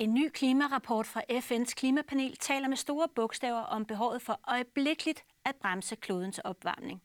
En ny klimarapport fra FN's klimapanel taler med store bogstaver om behovet for øjeblikkeligt at bremse klodens opvarmning.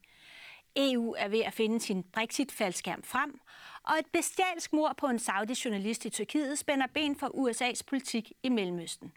EU er ved at finde sin Brexit-faldskærm frem, og et bestialsk mor på en saudi-journalist i Tyrkiet spænder ben for USA's politik i Mellemøsten.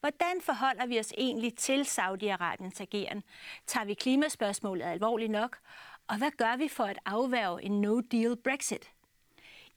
Hvordan forholder vi os egentlig til Saudi-Arabiens ageren? Tager vi klimaspørgsmålet alvorligt nok? Og hvad gør vi for at afværge en no-deal Brexit?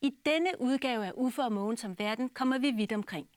I denne udgave af UFO og Mågen som verden kommer vi vidt omkring.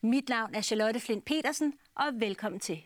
Mit navn er Charlotte Flint Petersen, og velkommen til.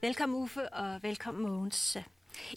Velkommen Uffe, og velkommen Mogens.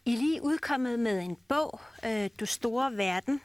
I lige udkommet med en bog, øh, Du Store Verden,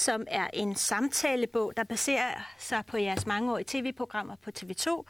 som er en samtalebog, der baserer sig på jeres mangeårige tv-programmer på TV2,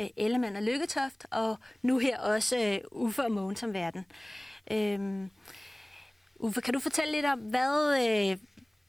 øh, Ellemann og Lykketoft, og nu her også øh, Uffe og Mogens som verden. Øh, Uffe, kan du fortælle lidt om, hvad øh,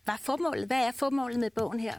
var formålet? Hvad er formålet med bogen her?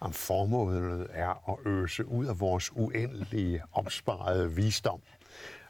Om formålet er at øse ud af vores uendelige opsparede visdom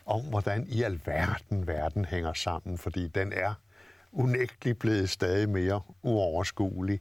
om, hvordan i alverden verden hænger sammen, fordi den er unægteligt blevet stadig mere uoverskuelig.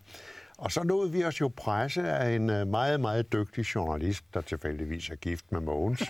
Og så nåede vi os jo presse af en øh, meget, meget dygtig journalist, der tilfældigvis er gift med Mogens,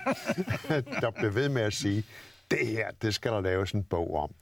der blev ved med at sige, det her, det skal der laves en bog om.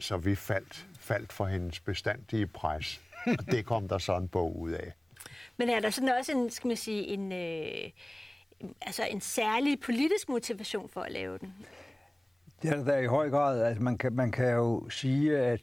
Så vi faldt, faldt for hendes bestandige pres, og det kom der så en bog ud af. Men er der sådan også en, skal man sige, en, øh, altså en særlig politisk motivation for at lave den? Det er der i høj grad. Altså man, kan, man kan jo sige, at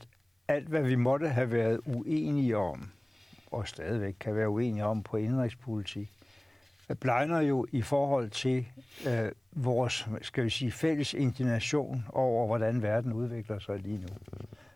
alt, hvad vi måtte have været uenige om, og stadigvæk kan være uenige om på indrigspolitik, blegner jo i forhold til øh, vores, skal vi sige, fælles indignation over, hvordan verden udvikler sig lige nu.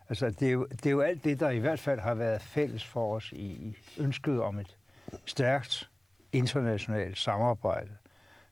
Altså, det er, jo, det er jo alt det, der i hvert fald har været fælles for os i, i ønsket om et stærkt internationalt samarbejde,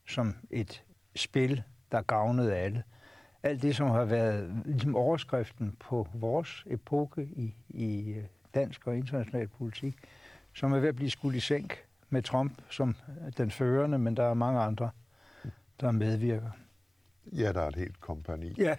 som et spil, der gavnede alle alt det, som har været ligesom overskriften på vores epoke i, i øh, dansk og international politik, som er ved at blive skudt i sænk med Trump som den førende, men der er mange andre, der medvirker. Ja, der er et helt kompani. Ja.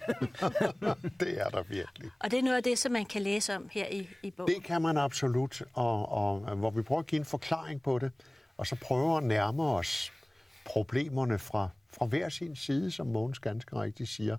det er der virkelig. Og det er noget af det, som man kan læse om her i, i bogen? Det kan man absolut, og, og hvor vi prøver at give en forklaring på det, og så prøver at nærme os problemerne fra fra hver sin side, som Mogens ganske rigtigt siger.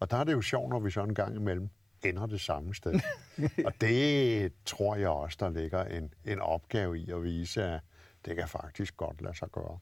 Og der er det jo sjovt, når vi så en gang imellem ender det samme sted. og det tror jeg også, der ligger en, en opgave i at vise, at det kan faktisk godt lade sig gøre.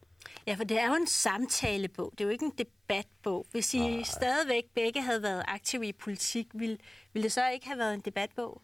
Ja, for det er jo en samtalebog. Det er jo ikke en debatbog. Hvis I Nej. stadigvæk begge havde været aktive i politik, ville, ville det så ikke have været en debatbog?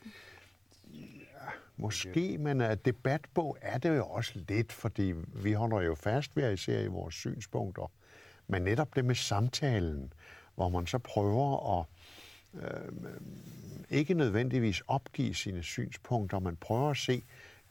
Ja, måske, men uh, debatbog er det jo også lidt, fordi vi holder jo fast ved især i vores synspunkter. Men netop det med samtalen, hvor man så prøver at øh, ikke nødvendigvis opgive sine synspunkter, man prøver at se,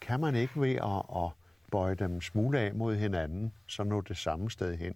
kan man ikke ved at, at bøje dem smule af mod hinanden, så nå det samme sted hen.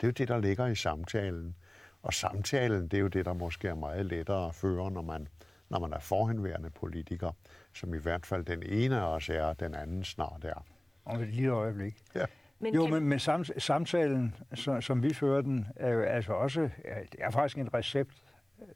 Det er jo det, der ligger i samtalen. Og samtalen, det er jo det, der måske er meget lettere at føre, når man, når man er forhenværende politiker, som i hvert fald den ene af os er, den anden snart er. Om et lille øjeblik. Ja. Men jo, kan... men, men sam, samtalen, som, som vi fører den, er jo altså også, det er faktisk en recept,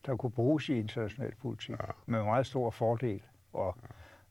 der kunne bruges i international politik ja. med meget stor fordel, og ja.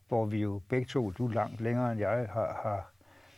hvor vi jo begge to, du langt længere end jeg, har, har,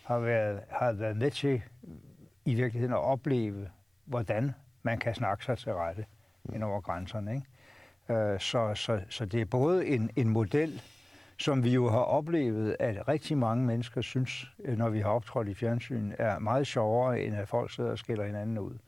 har, været, har været med til i virkeligheden at opleve, hvordan man kan snakke sig til rette mm. ind over grænserne. Ikke? Øh, så, så, så det er både en, en model, som vi jo har oplevet, at rigtig mange mennesker synes, øh, når vi har optrådt i fjernsyn, er meget sjovere, end at folk sidder og skiller hinanden ud.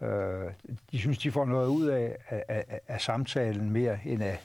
Øh, de synes, de får noget ud af, af, af, af samtalen mere end af,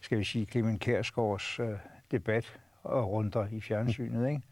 skal vi sige, Clemen Kærsgaards øh, debat og runder i fjernsynet. Ikke?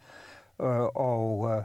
Øh, og, øh,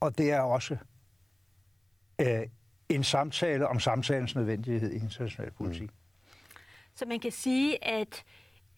og det er også øh, en samtale om samtalens nødvendighed i international politik. Mm. Så man kan sige, at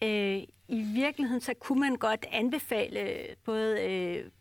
øh, i virkeligheden så kunne man godt anbefale øh, både øh,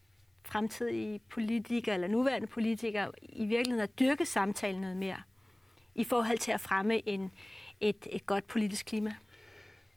fremtidige politikere eller nuværende politikere i virkeligheden at dyrke samtalen noget mere i forhold til at fremme en, et, et godt politisk klima?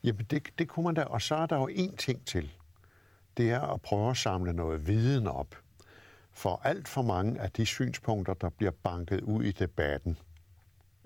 Jamen det, det kunne man da, og så er der jo én ting til. Det er at prøve at samle noget viden op. For alt for mange af de synspunkter, der bliver banket ud i debatten,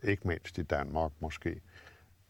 ikke mindst i Danmark måske,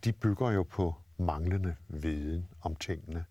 de bygger jo på manglende viden om tingene.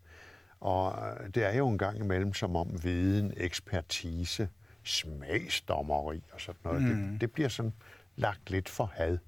Og det er jo en gang imellem som om viden, ekspertise, smagsdommeri og sådan noget, mm. det, det bliver sådan lagt lidt for had,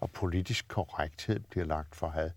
og politisk korrekthed bliver lagt for had.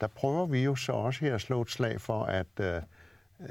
Der prøver vi jo så også her at slå et slag for, at øh, øh,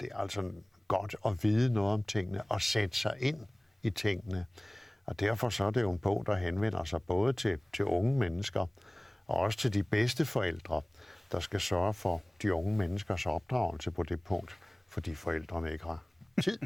det er altså godt at vide noget om tingene og sætte sig ind i tingene. Og derfor så er det jo en bog, der henvender sig både til, til unge mennesker og også til de bedste forældre, der skal sørge for de unge menneskers opdragelse på det punkt, fordi forældrene ikke har tid.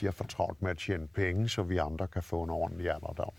De har fortravlt med at tjene penge, så vi andre kan få en ordentlig alderdom.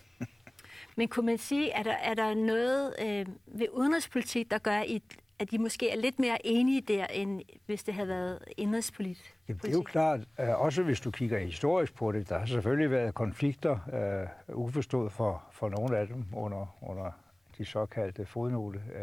Men kunne man sige, er der, er der noget øh, ved udenrigspolitik, der gør, at de måske er lidt mere enige der, end hvis det havde været indrigspolitik? Jamen, det er jo klart, øh, også hvis du kigger historisk på det, der har selvfølgelig været konflikter, øh, uforstået for, for nogle af dem under, under de såkaldte fodnote øh,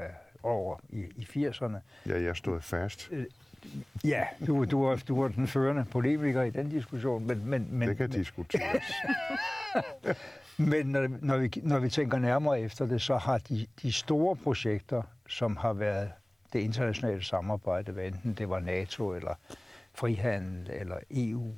øh, over i, i 80'erne. Ja, jeg stod fast. Øh, ja, du, du, var, du var den førende polemiker i den diskussion. Men, men, men, det kan men, diskuteres. men når, når, vi, når vi tænker nærmere efter det, så har de, de store projekter, som har været det internationale samarbejde, hvad enten det var NATO eller frihandel eller EU,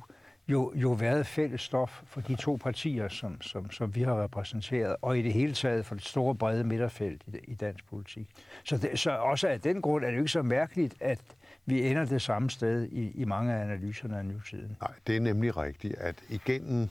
jo, jo været fælles stof for de to partier, som, som, som vi har repræsenteret, og i det hele taget for det store brede midterfelt i, i dansk politik. Så, det, så også af den grund er det jo ikke så mærkeligt, at vi ender det samme sted i, i mange af analyserne af nutiden. Nej, det er nemlig rigtigt, at igennem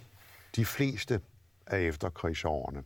de fleste af efterkrigsårene,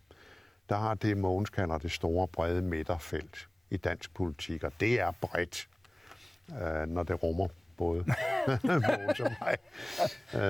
der har det, Mogens kalder det store brede midterfelt i dansk politik, og det er bredt, øh, når det rummer både Mogens og mig. Øh,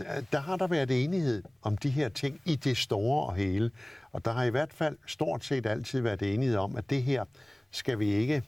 øh, der har der været enighed om de her ting i det store og hele, og der har i hvert fald stort set altid været enighed om, at det her skal vi ikke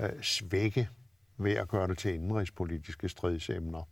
øh, svække ved at gøre det til indrigspolitiske stridsemner.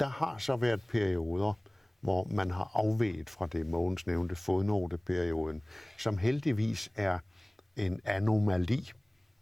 Der har så været perioder, hvor man har afveget fra det, Mogens nævnte, fodnoteperioden, som heldigvis er en anomali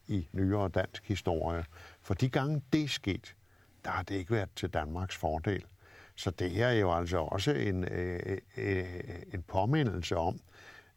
i nyere dansk historie. For de gange det er sket, der har det ikke været til Danmarks fordel. Så det her er jo altså også en, øh, øh, en påmindelse om,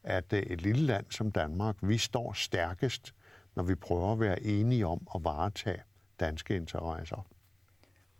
at øh, et lille land som Danmark, vi står stærkest, når vi prøver at være enige om at varetage danske interesser.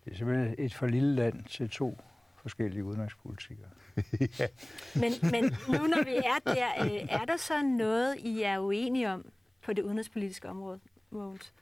Det er simpelthen et for lille land til to forskellige udenrigspolitikere. ja. men, men nu når vi er der, øh, er der så noget, I er uenige om på det udenrigspolitiske område, Mogens?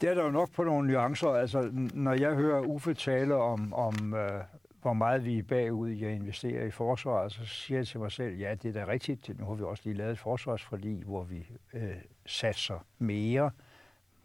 Det er der jo nok på nogle nuancer. Altså, når jeg hører Uffe tale om, om øh, hvor meget vi er bagud i at investere i forsvaret, så siger jeg til mig selv, ja, det er da rigtigt. Nu har vi også lige lavet et forsvarsforlig, hvor vi øh, satser mere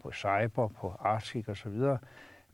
på cyber, på Arctic osv.,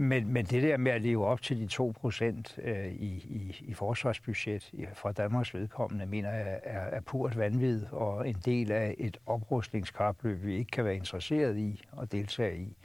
men, men det der med at leve op til de 2 procent øh, i, i, i forsvarsbudget fra Danmarks vedkommende, mener jeg er, er purt vanvid og en del af et oprustningskapløb, vi ikke kan være interesseret i og deltage i.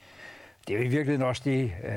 Det er jo i virkeligheden også det, øh,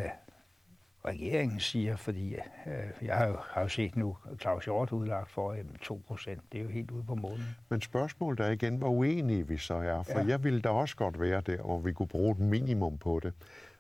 regeringen siger, fordi øh, jeg har jo, har jo set nu Claus Hjort udlagt for øh, 2 procent. Det er jo helt ude på månen. Men spørgsmålet er igen, hvor uenige vi så er. For ja. jeg ville da også godt være der, og vi kunne bruge et minimum på det.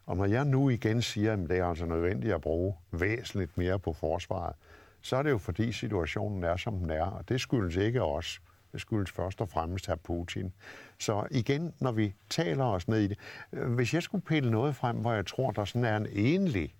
Og når jeg nu igen siger, at det er altså nødvendigt at bruge væsentligt mere på forsvaret, så er det jo fordi situationen er, som den er. Og det skyldes ikke os. Skyldes først og fremmest her Putin. Så igen, når vi taler os ned i det. Øh, hvis jeg skulle pille noget frem, hvor jeg tror, der sådan er en enlig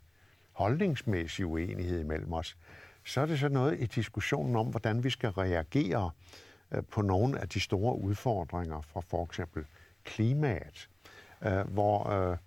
holdningsmæssig uenighed imellem os, så er det så noget i diskussionen om, hvordan vi skal reagere øh, på nogle af de store udfordringer fra for eksempel klimaet, øh, hvor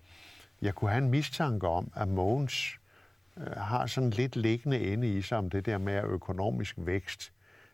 jeg kunne have en mistanke om, at Mogens har sådan lidt liggende inde i sig om det der med at økonomisk vækst,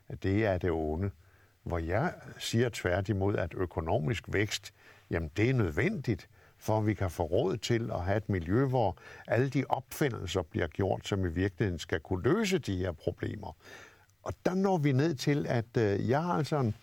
at det er det onde. Hvor jeg siger tværtimod, at økonomisk vækst, jamen det er nødvendigt, for at vi kan få råd til at have et miljø, hvor alle de opfindelser bliver gjort, som i virkeligheden skal kunne løse de her problemer. Og der når vi ned til, at øh, jeg har altså en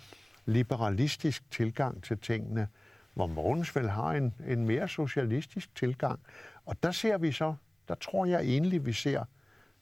liberalistisk tilgang til tingene, hvor Mogens vel har en, en mere socialistisk tilgang. Og der ser vi så, der tror jeg egentlig, vi ser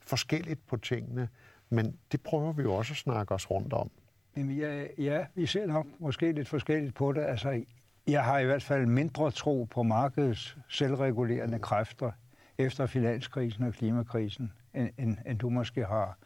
forskelligt på tingene, men det prøver vi jo også at snakke os rundt om. Jamen, ja, ja, vi ser nok måske lidt forskelligt på det. Altså, jeg har i hvert fald mindre tro på markedets selvregulerende kræfter efter finanskrisen og klimakrisen, end, end, end du måske har.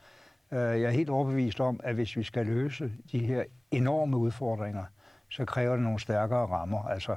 Øh, jeg er helt overbevist om, at hvis vi skal løse de her enorme udfordringer, så kræver det nogle stærkere rammer. Altså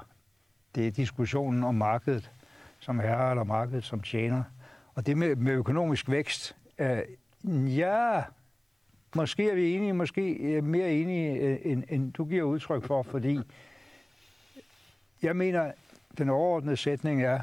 Det er diskussionen om markedet som herre eller markedet som tjener. Og det med, med økonomisk vækst, øh, ja, måske er vi enige, måske øh, mere enige, øh, end, end du giver udtryk for, fordi jeg mener, den overordnede sætning er,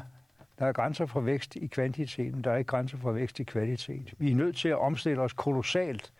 der er grænser for vækst i kvantiteten, der er ikke grænser for vækst i kvalitet. Vi er nødt til at omstille os kolossalt.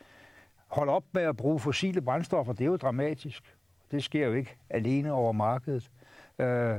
Hold op med at bruge fossile brændstoffer, det er jo dramatisk. Det sker jo ikke alene over markedet. Øh,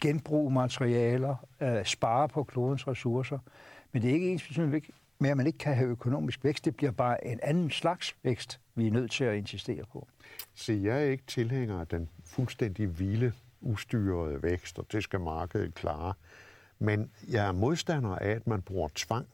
genbruge materialer, øh, spare på klodens ressourcer. Men det er ikke ens med, at man ikke kan have økonomisk vækst. Det bliver bare en anden slags vækst, vi er nødt til at insistere på. Så jeg er ikke tilhænger af den fuldstændig hvile, ustyrede vækst, og det skal markedet klare. Men jeg er modstander af, at man bruger tvang,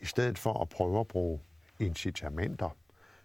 i stedet for at prøve at bruge incitamenter.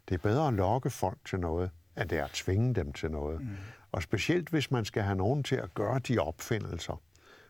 Det er bedre at lokke folk til noget, end det er at tvinge dem til noget. Mm. Og specielt hvis man skal have nogen til at gøre de opfindelser,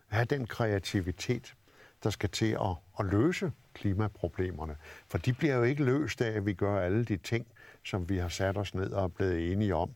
have den kreativitet, der skal til at, at løse klimaproblemerne. For de bliver jo ikke løst af, at vi gør alle de ting, som vi har sat os ned og er blevet enige om.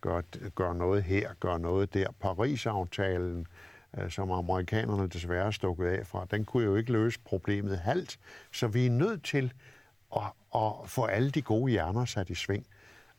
Gør, gør noget her, gør noget der. Paris-aftalen, øh, som amerikanerne desværre er stukket af fra, den kunne jo ikke løse problemet halvt. Så vi er nødt til at, at få alle de gode hjerner sat i sving.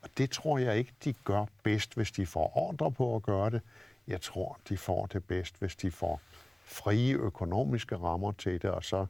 Og det tror jeg ikke, de gør bedst, hvis de får ordre på at gøre det. Jeg tror, de får det bedst, hvis de får frie økonomiske rammer til det, og så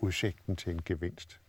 udsigten til en gevinst.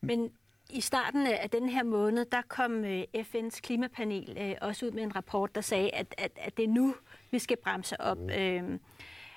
Men i starten af den her måned, der kom øh, FN's klimapanel øh, også ud med en rapport, der sagde, at, at, at det er nu, vi skal bremse op. Mm. Øhm,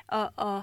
og, og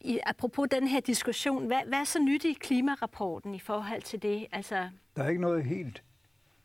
i, apropos den her diskussion, hvad, hvad er så nyt i klimarapporten i forhold til det? Altså... Der er ikke noget helt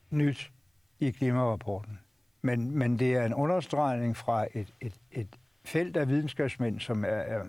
nyt i klimarapporten. Men, men det er en understregning fra et, et, et felt af videnskabsmænd, som er, er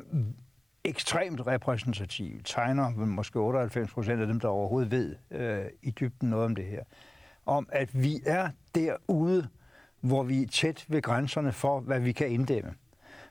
ekstremt repræsentativt, tegner måske 98 procent af dem, der overhovedet ved øh, i dybden noget om det her, om at vi er derude, hvor vi er tæt ved grænserne for, hvad vi kan inddæmme.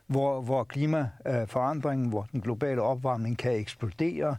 Hvor, hvor klimaforandringen, hvor den globale opvarmning kan eksplodere,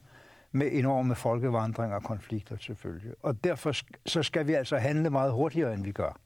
med enorme folkevandringer og konflikter selvfølgelig. Og derfor så skal vi altså handle meget hurtigere, end vi gør.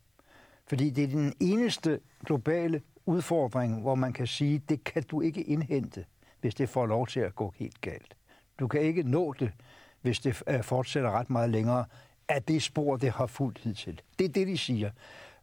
Fordi det er den eneste globale udfordring, hvor man kan sige, det kan du ikke indhente, hvis det får lov til at gå helt galt. Du kan ikke nå det, hvis det øh, fortsætter ret meget længere, af det spor, det har fulgt hidtil. Det er det, de siger.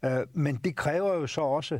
Øh, men det kræver jo så også,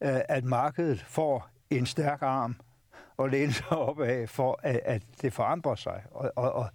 øh, at markedet får en stærk arm og læne sig op af, for at, det forandrer sig. Og, og, og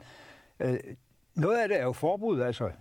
noget af det er jo forbud, altså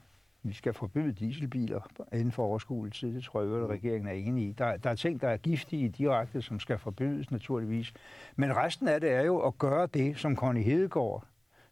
vi skal forbyde dieselbiler inden for overskuelig tid. Det tror jeg, at regeringen er enig i. Der, der er ting, der er giftige direkte, som skal forbydes naturligvis. Men resten af det er jo at gøre det, som Connie Hedegaard,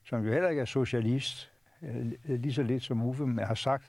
som jo heller ikke er socialist, øh, lige så lidt som Uffe har sagt.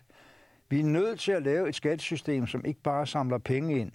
Vi er nødt til at lave et skattesystem, som ikke bare samler penge ind,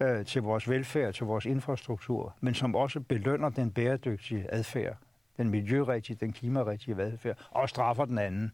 øh, til vores velfærd, til vores infrastruktur, men som også belønner den bæredygtige adfærd, den miljørigtige, den klimarigtige adfærd, og straffer den anden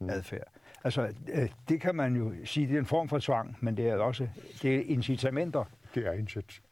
mm. adfærd. Altså, øh, det kan man jo sige, det er en form for tvang, men det er også det er incitamenter. Det er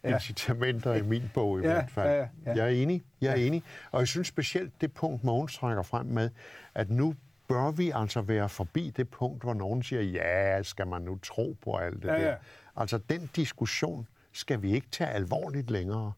incitamenter ja. i min bog i ja, hvert fald. Ja, ja. Jeg er enig, jeg er ja. enig. Og jeg synes specielt det punkt, Mogens trækker frem med, at nu bør vi altså være forbi det punkt, hvor nogen siger, ja, skal man nu tro på alt det ja, der? Ja. Altså, den diskussion skal vi ikke tage alvorligt længere.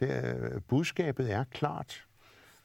Det, budskabet er klart,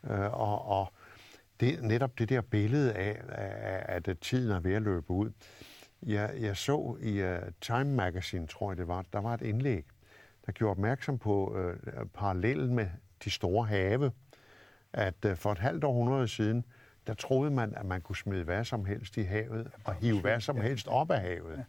øh, og, og det, netop det der billede af, at, at tiden er ved at løbe ud. Jeg, jeg så i uh, Time Magazine, tror jeg det var, der var et indlæg, der gjorde opmærksom på uh, parallellen med de store have. At uh, for et halvt århundrede siden, der troede man, at man kunne smide hvad som helst i havet og hive hvad som helst op af havet.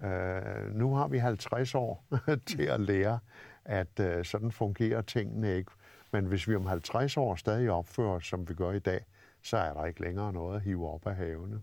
Uh, nu har vi 50 år til at lære, at uh, sådan fungerer tingene ikke. Men hvis vi om 50 år stadig opfører os, som vi gør i dag, så er der ikke længere noget at hive op af havene.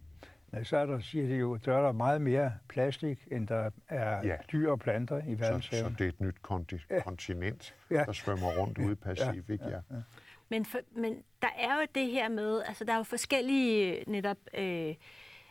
Ja, så er der, siger de jo, der er der meget mere plastik, end der er ja. dyr og planter i verdenshaven. Så, så det er et nyt konti- ja. kontinent, ja. der svømmer rundt ude i Pacifik, ja. ja. ja. Men, for, men der er jo det her med, altså der er jo forskellige netop, øh,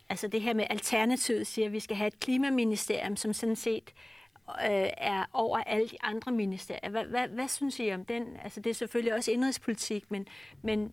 altså det her med alternativet siger, at vi skal have et klimaministerium, som sådan set øh, er over alle de andre ministerier. Hvad, hvad, hvad synes I om den? Altså det er selvfølgelig også indrigspolitik, men, men,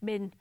men,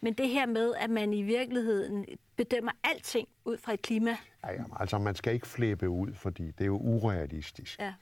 men det her med, at man i virkeligheden bedømmer alting ud fra et klima. Ja, jamen, altså man skal ikke flippe ud, fordi det er jo urealistisk. Ja.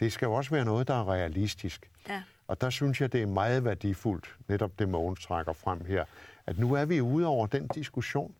det skal jo også være noget, der er realistisk. Ja. Og der synes jeg, det er meget værdifuldt, netop det Mogens trækker frem her, at nu er vi ude over den diskussion.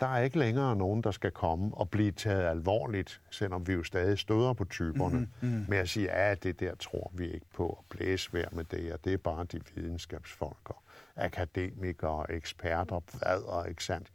Der er ikke længere nogen, der skal komme og blive taget alvorligt, selvom vi jo stadig støder på typerne, mm-hmm. med at sige, at det der tror vi ikke på, og blæse vær med det, og det er bare de videnskabsfolk og akademikere og eksperter, hvad og ikke sandt.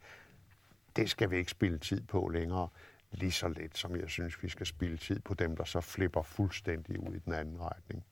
Det skal vi ikke spille tid på længere, lige så lidt som jeg synes, vi skal spille tid på dem, der så flipper fuldstændig ud i den anden retning.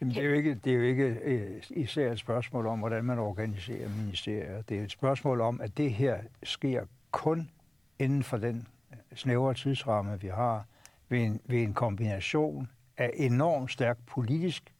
Jamen, det er jo ikke, det er jo ikke øh, især et spørgsmål om, hvordan man organiserer ministerier. Det er et spørgsmål om, at det her sker kun inden for den snævre tidsramme, vi har, ved en, ved en kombination af enormt stærk politisk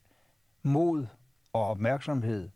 mod og opmærksomhed,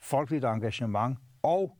folkeligt engagement og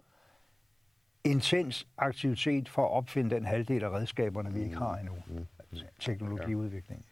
intens aktivitet for at opfinde den halvdel af redskaberne, vi ikke har endnu. Mm. Altså, teknologiudvikling.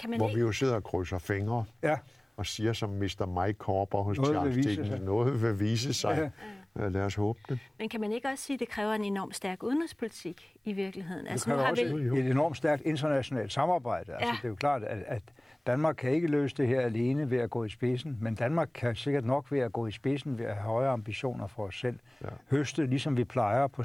Kan man Hvor vi jo sidder og krydser fingre. Ja og siger som Mr. Mike Corber hos noget Charles Dickens, noget vil vise sig. Ja. Lad os håbe det. Men kan man ikke også sige, at det kræver en enormt stærk udenrigspolitik i virkeligheden? Det altså, nu har også vi... et enormt stærkt internationalt samarbejde. Altså, ja. Altså, det er jo klart, at, at Danmark kan ikke løse det her alene ved at gå i spidsen, men Danmark kan sikkert nok ved at gå i spidsen ved at have højere ambitioner for os selv. Ja. Høste, ligesom vi plejer på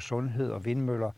sundhed og vindmøller,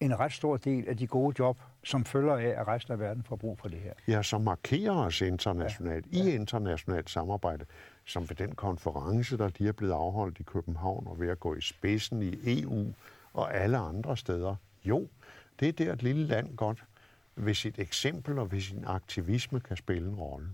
en ret stor del af de gode job, som følger af, at resten af verden får brug for det her. Ja, som markerer os internationalt, ja. i internationalt samarbejde, som ved den konference, der lige er blevet afholdt i København, og ved at gå i spidsen i EU og alle andre steder. Jo, det er der et lille land godt, ved sit eksempel og ved sin aktivisme kan spille en rolle.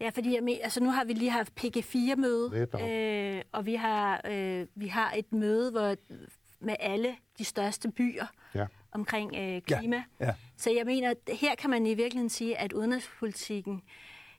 Ja, fordi jeg mener, altså nu har vi lige haft PG4-møde, øh, og vi har, øh, vi har et møde hvor, med alle de største byer ja. omkring øh, klima. Ja. Ja. Så jeg mener, at her kan man i virkeligheden sige, at udenrigspolitikken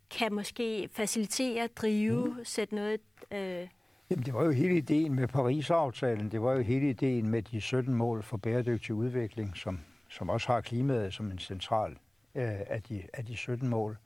kan måske facilitere, drive, mm. sætte noget... Øh, Jamen, det var jo hele ideen med Paris-aftalen. Det var jo hele ideen med de 17 mål for bæredygtig udvikling, som, som også har klimaet som en central øh, af, de, af de 17 mål.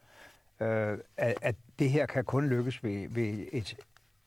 Øh, at, at det her kan kun lykkes ved, ved et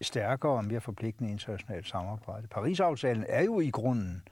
stærkere og mere forpligtende internationalt samarbejde. Paris-aftalen er jo i grunden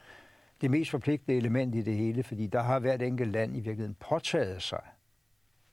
det mest forpligtende element i det hele, fordi der har hvert enkelt land i virkeligheden påtaget sig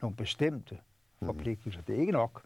nogle bestemte mhm. forpligtelser. Det er ikke nok.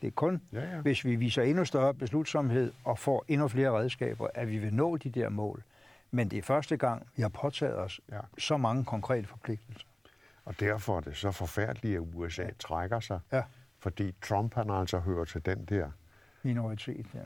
Det er kun, ja, ja. hvis vi viser endnu større beslutsomhed og får endnu flere redskaber, at vi vil nå de der mål. Men det er første gang, vi har påtaget os ja. så mange konkrete forpligtelser. Og derfor er det så forfærdeligt, at USA trækker sig. Ja. Fordi Trump han altså hører til den der minoritet, ja.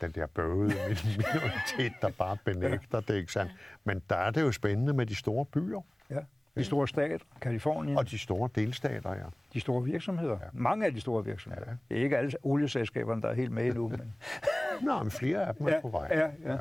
Den der bøvede minoritet, der bare benægter det, ikke sandt? Men der er det jo spændende med de store byer. Ja, de store stater, Kalifornien. Og de store delstater, ja. De store virksomheder. Ja. Mange af de store virksomheder. Ja. Det er ikke alle olieselskaberne, der er helt med endnu. Men... Nå, men flere af dem er ja, på vej. Ja, ja. ja.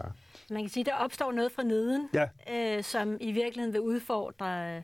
Man kan sige, der opstår noget fra neden, ja. øh, som i virkeligheden vil udfordre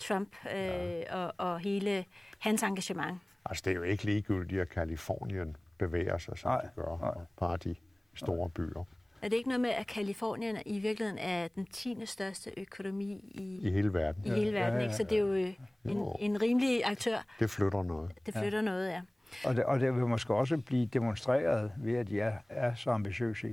Trump øh, ja. og, og hele hans engagement. Altså, det er jo ikke ligegyldigt, at Kalifornien bevæger sig, som nej, de gør, nej. og bare de store nej. byer. Er det ikke noget med, at Kalifornien i virkeligheden er den 10. største økonomi i, I hele verden? I hele verden, ja, ja, ja, ikke? Så det er jo, øh, en, jo. en rimelig aktør. Det flytter noget. Det flytter ja. noget, ja. Og det, og det vil måske også blive demonstreret ved, at de er, er så ambitiøse i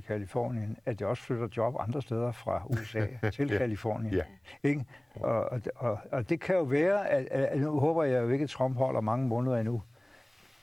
Kalifornien, at de også flytter job andre steder fra USA til ja. Kalifornien. Ja. Ikke? Og, og, og, og det kan jo være, at, at nu håber jeg jo ikke, at Trump holder mange måneder endnu,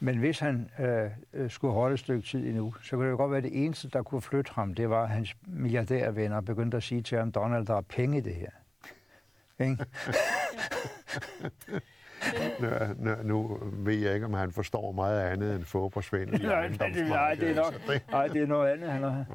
men hvis han øh, øh, skulle holde et stykke tid endnu, så kunne det jo godt være, at det eneste, der kunne flytte ham, det var, at hans milliardærvenner begyndte at sige til ham, Donald, der er penge i det her. Ikke? nu, nu, nu ved jeg ikke, om han forstår meget andet end fodboldsvindel. nej, nej, nej, det er nok, nej, det er noget andet, han har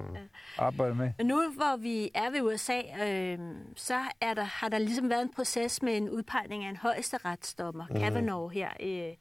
arbejdet med. Men nu, hvor vi er ved USA, øh, så er der, har der ligesom været en proces med en udpegning af en højesteretsdommer, mm. Kavanaugh, her øh,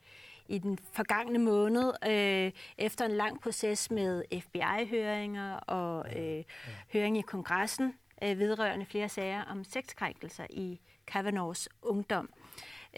i den forgangne måned, øh, efter en lang proces med FBI-høringer og øh, høring i kongressen øh, vedrørende flere sager om sexkrænkelser i Kavanaughs ungdom.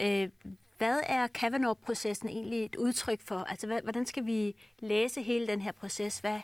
Øh, hvad er Kavanaugh-processen egentlig et udtryk for? Altså, hvad, hvordan skal vi læse hele den her proces? Hvad?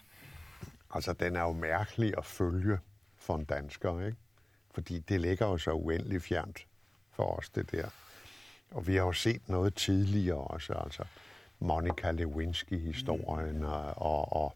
Altså, den er jo mærkelig at følge for en dansker, ikke? Fordi det ligger jo så uendeligt fjernt for os, det der. Og vi har jo set noget tidligere også, altså Monica Lewinsky-historien og, og,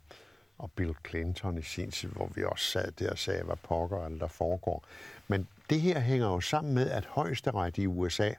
og Bill Clinton i sin tid, hvor vi også sad der og sagde, hvad pokker alt der foregår. Men det her hænger jo sammen med, at højesteret i USA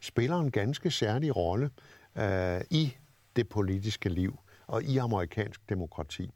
spiller en ganske særlig rolle. øh, i det politiske liv og i amerikansk demokrati.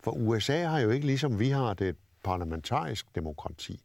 For USA har jo ikke ligesom vi har det et parlamentarisk demokrati.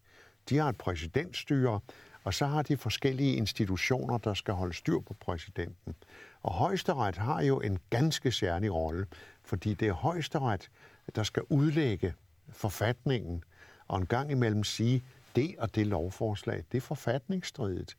De har et præsidentstyre, og så har de forskellige institutioner, der skal holde styr på præsidenten. Og højesteret har jo en ganske særlig rolle, fordi det er højesteret, der skal udlægge forfatningen, og en gang imellem sige, det og det lovforslag, det er forfatningsstridigt.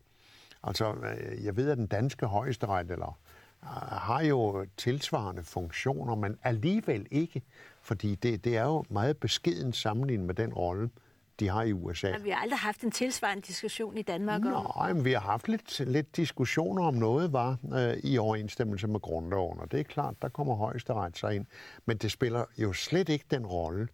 Altså, øh, jeg ved, at den danske højesteret eller, øh, har jo tilsvarende funktioner, men alligevel ikke, fordi det, det er jo meget beskeden sammenlignet med den rolle, de har i USA. Men vi har aldrig haft en tilsvarende diskussion i Danmark om... Nej, men vi har haft lidt, lidt diskussioner om noget var øh, i overensstemmelse med grundloven, og det er klart, der kommer højesteret sig ind. Men det spiller jo slet ikke den rolle,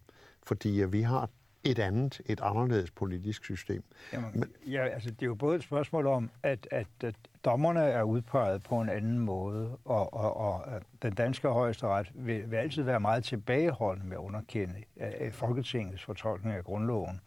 fordi øh, vi har et andet, et anderledes politisk system. Jamen, Men, ja, altså, det er jo både et spørgsmål om, at, at, at dommerne er udpeget på en anden måde, og, og, og den danske højesteret vil, vil altid være meget tilbageholdende med at underkende øh, øh, Folketingets fortolkning af grundloven.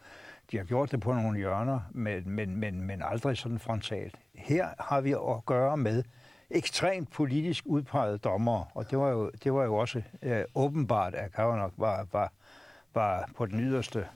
De har gjort det på nogle hjørner, men, men, men, men aldrig sådan frontalt. Her har vi at gøre med ekstremt politisk udpegede dommere, og det var jo, det var jo også øh, åbenbart, at Kavanaugh var, var, var på den yderste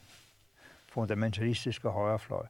fundamentalistiske højrefløj,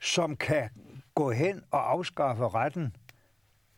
som kan gå hen og afskaffe retten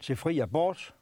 til fri abort,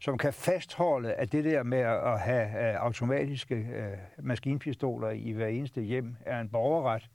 som kan fastholde, at det der med at have uh, automatiske uh, maskinpistoler i hver eneste hjem er en borgerret.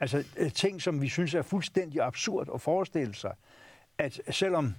Altså uh, ting, som vi synes er fuldstændig absurd at forestille sig, at selvom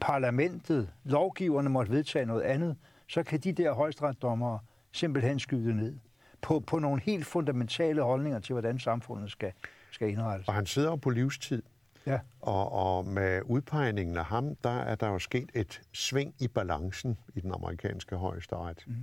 parlamentet, lovgiverne måtte vedtage noget andet, så kan de der højstrætsdommere simpelthen skyde ned på, på nogle helt fundamentale holdninger til, hvordan samfundet skal, skal indrettes. Og han sidder jo på livstid. Ja. Og, og med udpegningen af ham, der er der jo sket et sving i balancen i den amerikanske højesteret. Mm.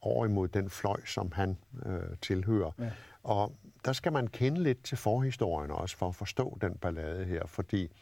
Over imod den fløj, som han øh, tilhører. Ja. Og der skal man kende lidt til forhistorien også, for at forstå den ballade her. Fordi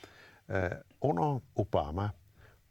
øh, under Obama,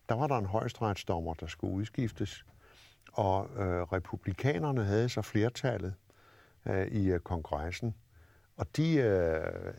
der var der en højesteretsdommer, der skulle udskiftes. Og øh, republikanerne havde så flertallet øh, i øh, kongressen. Og de øh,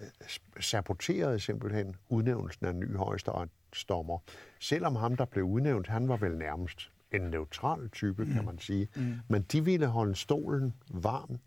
saboterede simpelthen udnævnelsen af en ny højesteretsdommer. Selvom ham, der blev udnævnt, han var vel nærmest en neutral type, kan mm. man sige. Mm. Men de ville holde stolen varm,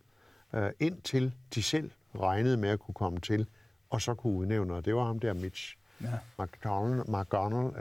øh, indtil de selv regnede med at kunne komme til, og så kunne udnævne. Og det var ham der, Mitch ja. McDonald, McDonald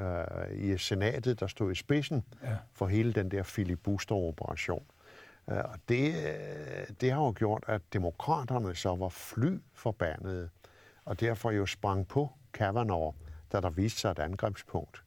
øh, i senatet, der stod i spidsen ja. for hele den der filibuster-operation. Øh, og det, øh, det har jo gjort, at demokraterne så var fly forbandede, og derfor jo sprang på Kavanaugh, da der viste sig et angrebspunkt.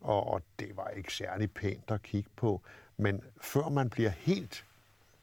Og, og det var ikke særlig pænt at kigge på. Men før man bliver helt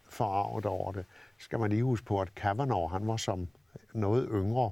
forarvet over det, skal man lige huske på, at Kavanaugh, han var som noget yngre.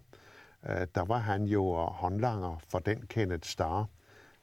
Øh, der var han jo håndlanger for den Kenneth Starr,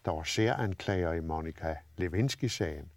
der var særanklager i Monica Lewinsky-sagen.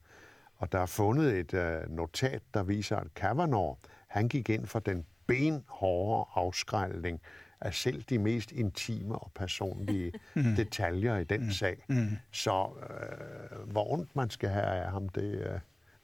Og der er fundet et uh, notat, der viser, at Kavanaugh, han gik ind for den benhårde afskrælning af selv de mest intime og personlige mm. detaljer i den mm. sag. Mm. Så uh, hvor ondt man skal have af ham, det uh,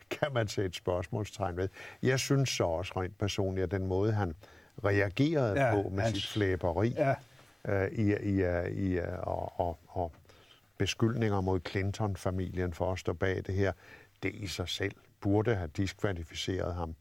kan man sætte et spørgsmålstegn ved. Jeg synes så også rent personligt, at den måde, han reagerede ja, på med hans... sit flæberi ja. uh, i, i, i, uh, og, og, og beskyldninger mod Clinton-familien for at stå bag det her, det i sig selv burde have diskvalificeret ham.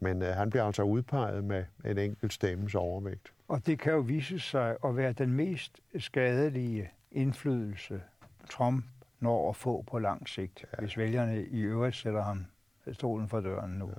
Men øh, han bliver altså udpeget med en enkelt stemmes overvægt. Og det kan jo vise sig at være den mest skadelige indflydelse, Trump når at få på lang sigt, ja. hvis vælgerne i øvrigt sætter ham stolen for døren nu.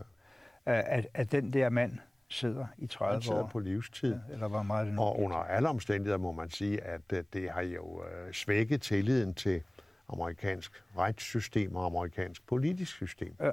Ja. At, at den der mand sidder i 30 Han sidder år. på livstid. Ja, eller hvor meget det nu Og under alle omstændigheder må man sige, at øh, det har jo øh, svækket tilliden til amerikansk retssystem og amerikansk politisk system. Ja,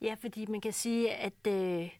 ja fordi man kan sige, at, øh,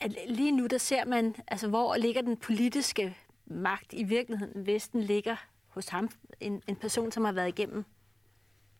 at lige nu der ser man, altså hvor ligger den politiske magt i virkeligheden, hvis den ligger hos ham, en, en person, som har været igennem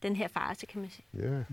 den her fase, kan man sige. Ja.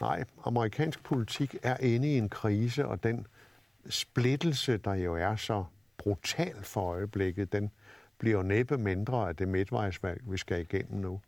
Nej, amerikansk politik er inde i en krise, og den splittelse, der jo er så brutal for øjeblikket, den, bliver næppe mindre af det midtvejsvalg, vi skal igennem nu.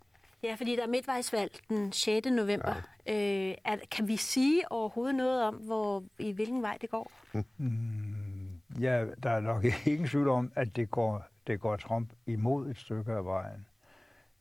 Ja, fordi der er midtvejsvalg den 6. november. Ja. Øh, er, kan vi sige overhovedet noget om, hvor, i hvilken vej det går? Mm, ja, der er nok ingen tvivl om, at det går, det går Trump imod et stykke af vejen.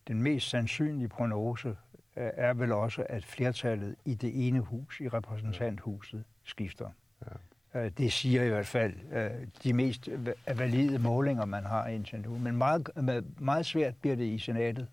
den mest sandsynlige prognose øh, er vel også, at flertallet i det ene hus, i repræsentanthuset, skifter. Ja. Øh, det siger i hvert fald øh, de mest valide målinger, man har indtil nu. Men meget, meget svært bliver det i senatet.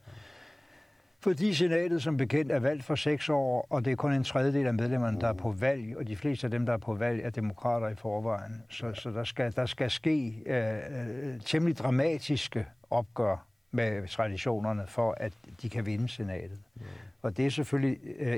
Fordi senatet som bekendt er valgt for seks år, og det er kun en tredjedel af medlemmerne, der er på valg, og de fleste af dem, der er på valg, er demokrater i forvejen. Så, så der, skal, der skal ske øh, øh temmelig dramatiske opgør med traditionerne, for at de kan vinde senatet. Mm. Og det er selvfølgelig øh,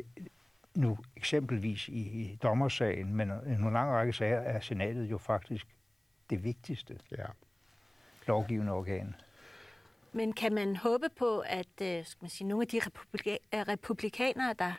nu eksempelvis i, i dommersagen, men i en lang række sager er senatet jo faktisk det vigtigste ja. lovgivende organ. Men kan man håbe på, at øh, skal man sige, nogle af de republika- øh, republikanere, der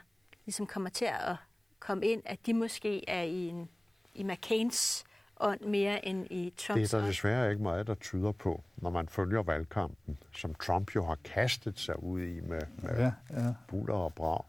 ligesom kommer til at komme ind, at de måske er i, en, i McCains ånd mere end i Trumps Det er der desværre ikke meget, der tyder på, når man følger valgkampen, som Trump jo har kastet sig ud i med, med ja, ja. buller og brag.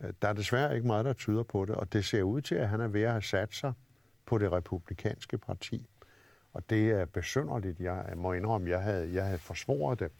Øh, der er desværre ikke meget, der tyder på det, og det ser ud til, at han er ved at have sat sig på det republikanske parti. Og det er besynderligt. Jeg må indrømme, jeg havde, jeg havde forsvoret det.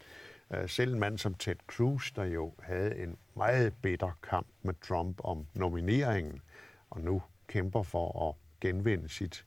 Øh, selv en mand som Ted Cruz, der jo havde en meget bitter kamp med Trump om nomineringen, og nu kæmper for at genvinde sit,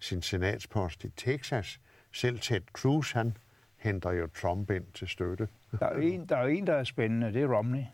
sin senatspost i Texas. Selv Ted Cruz, han henter jo Trump ind til støtte. Der er en, der er, en, der er spændende, det er Romney.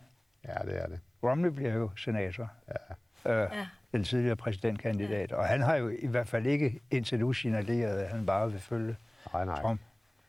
Ja, det er det. Romney bliver jo senator. Ja. Øh, ja den tidligere præsidentkandidat. Ja. Og han har jo i hvert fald ikke indtil nu signaleret, at han bare vil følge nej, nej. Trump.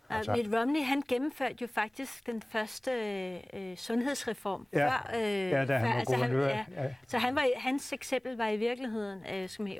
Altså. Mitt Romney, han gennemførte jo faktisk den første øh, sundhedsreform ja. før. Øh, ja, da han før, var altså han, ja. ja. Så han var, hans eksempel var i virkeligheden øh, som øh,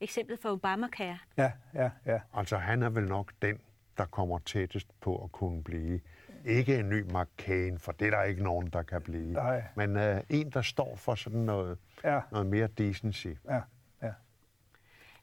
eksemplet for Obamacare. Ja, ja, ja. Altså han er vel nok den, der kommer tættest på at kunne blive ikke en ny McCain, for det er der ikke nogen, der kan blive. Nej. Men uh, en, der står for sådan noget, ja. noget mere decency. Ja. Ja.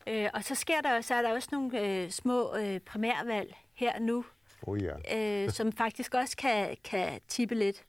Øh, og så sker der så er der også nogle øh, små øh, primærvalg her nu, oh, ja. øh, som faktisk også kan, kan tippe lidt.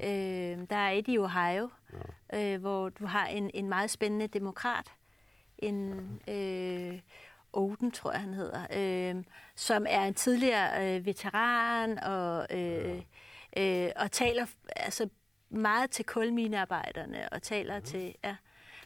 Ja. Øh, der er et i Ohio, ja. øh, hvor du har en, en meget spændende demokrat, en øh, Oden, tror jeg han hedder, øh, som er en tidligere øh, veteran og, øh, øh, og taler altså meget til kulminearbejderne og taler mm. til... Ja.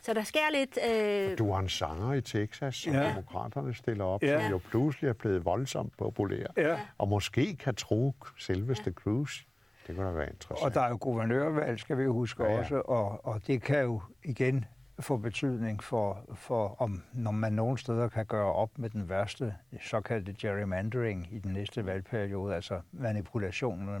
Så der sker lidt... Øh... Du har en sanger i Texas, som ja. demokraterne stiller op, ja. som jo pludselig er blevet voldsomt populær, ja. og måske kan tro selveste ja. Cruz. Det kunne da være interessant. Og der er jo guvernørvalg, skal vi huske ja, ja. også, og, og det kan jo igen få betydning for, for, om når man nogle steder kan gøre op med den værste såkaldte gerrymandering i den næste valgperiode, altså manipulationerne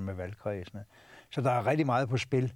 med valgkredsene. Så der er rigtig meget på spil.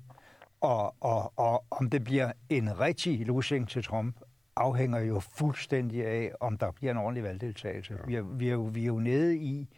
Og, og, og om det bliver en rigtig losing til Trump, afhænger jo fuldstændig af, om der bliver en ordentlig valgdeltagelse. Ja. Vi, er, vi, er jo, vi er jo nede i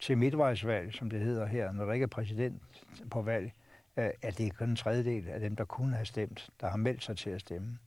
til midtvejsvalg, som det hedder her, når der ikke er præsident på valg, at det er kun en tredjedel af dem, der kunne have stemt, der har meldt sig til at stemme.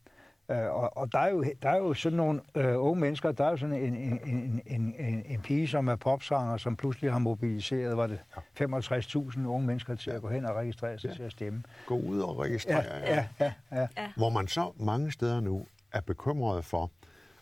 Øh, og, og der, er jo, der er jo sådan nogle øh, unge mennesker, der er jo sådan en, en, en, en, en, en pige, som er popsanger, som pludselig har mobiliseret, var det 65.000 unge mennesker til at gå hen og registrere sig ja. til at stemme. Gå ud og registrere, ja. ja, ja, ja. ja. Hvor man så mange steder nu er bekymret for,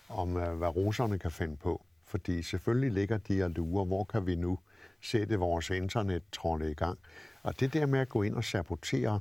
om øh, hvad russerne kan finde på. Fordi selvfølgelig ligger de og lurer, hvor kan vi nu sætte vores internet i gang. Og det der med at gå ind og sabotere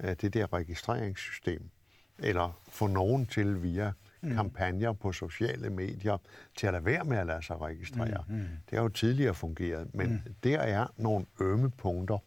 øh, det der registreringssystem, eller få nogen til via mm. kampagner på sociale medier til at lade være med at lade sig registrere. Mm. Mm. Det har jo tidligere fungeret, men mm. der er nogle ømme punkter.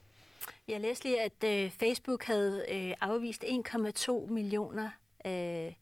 Jeg læste lige, at øh, Facebook havde øh, afvist 1,2 millioner øh,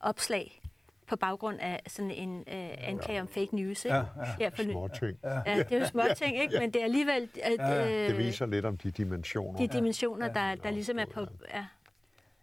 opslag på baggrund af sådan en øh, anklage ja. om fake news. Ikke? Ja, ja. ja små ting. Ja. ja, det er jo små ting, ikke? men det er alligevel... At, ja. Øh, det viser lidt om de dimensioner. De dimensioner, der, der ligesom er på... Ja.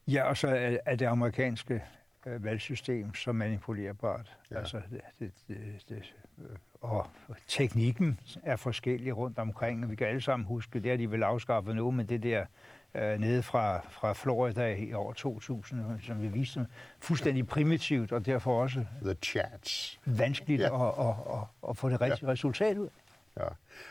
Ja, og så er, er det amerikanske øh, valgsystem så manipulerbart. Ja. Altså, det, det, det, det, øh, og teknikken er forskellig rundt omkring. Vi kan alle sammen huske, det er de vil afskaffe nu, men det der øh, nede fra, fra Florida i år 2000, som vi viste, fuldstændig primitivt, og derfor også The chats. vanskeligt ja. at, at, at, at få det rigtige ja. resultat ud. Ja,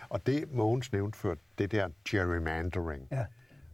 og det Mogens nævnte før, det der gerrymandering, ja.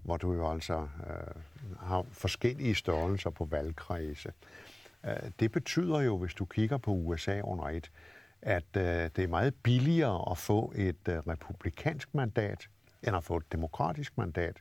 Hvor du jo altså øh, har forskellige størrelser på valgkredse. Øh, det betyder jo, hvis du kigger på USA under et, at øh, det er meget billigere at få et øh, republikansk mandat, end at få et demokratisk mandat.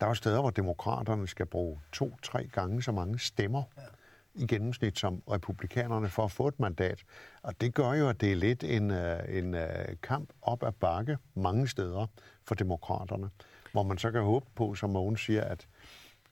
Der er jo steder, hvor demokraterne skal bruge to-tre gange så mange stemmer ja. i gennemsnit som republikanerne for at få et mandat. Og det gør jo, at det er lidt en, øh, en øh, kamp op ad bakke mange steder for demokraterne, hvor man så kan håbe på, som Mogens siger, at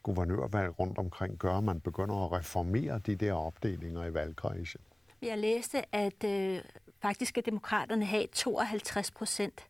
guvernørvalg rundt omkring gør, at man begynder at reformere de der opdelinger i valgkredse. Jeg læste, at øh, faktisk skal demokraterne have 52 procent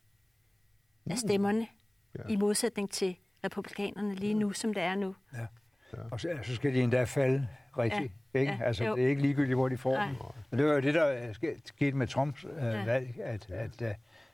af mm. stemmerne, mm. ja. i modsætning til republikanerne lige nu, som det er nu. Ja. Ja. Og så, så skal de endda falde rigtigt. Ja. Ikke? Ja. Altså, det er ikke ligegyldigt, hvor de får Nej. dem. Men det var jo det, der skete med Trumps øh, ja. valg, at, at uh,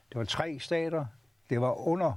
det var tre stater, det var under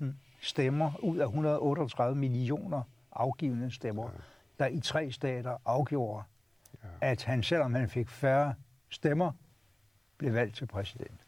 100.000 stemmer ud af 138 millioner afgivende stemmer, ja. der i tre stater afgjorde, ja. at han, selvom han fik færre stemmer, blev valgt til præsident.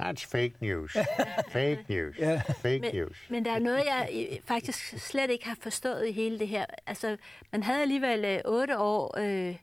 That's fake news. fake news. Yeah. Fake men, news. Men der er noget, jeg faktisk slet ikke har forstået i hele det her. Altså, man havde alligevel øh, otte år øh,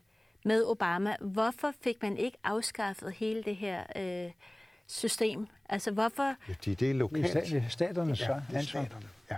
med Obama. Hvorfor fik man ikke afskaffet hele det her øh, system? Altså, hvorfor... Ja, det, det er lokalt. Det er staterne, så. Ja, det er staterne. Ja.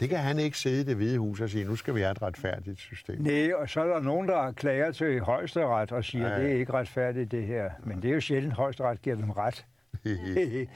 Det kan han ikke sidde i det hvide hus og sige, nu skal vi have et retfærdigt system. Nej, og så er der nogen, der klager til højesteret og siger, ja, ja. det er ikke retfærdigt det her. Men det er jo sjældent, højesteret giver dem ret.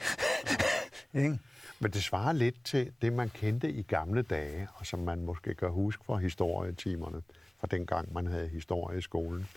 Men det svarer lidt til det, man kendte i gamle dage, og som man måske kan huske fra historietimerne, fra dengang man havde historie i skolen,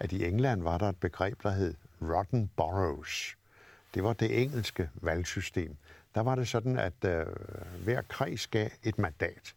at i England var der et begreb, der hed rotten boroughs. Det var det engelske valgsystem. Der var det sådan, at øh, hver kreds gav et mandat.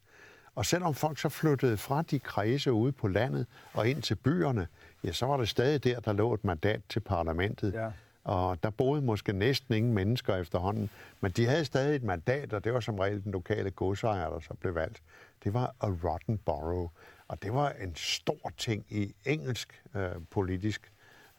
Og selvom folk så flyttede fra de kredse ude på landet og ind til byerne, ja, så var det stadig der, der lå et mandat til parlamentet. Ja og der boede måske næsten ingen mennesker efterhånden, men de havde stadig et mandat, og det var som regel den lokale godsejer, der så blev valgt. Det var a rotten borough, og det var en stor ting i engelsk øh, politisk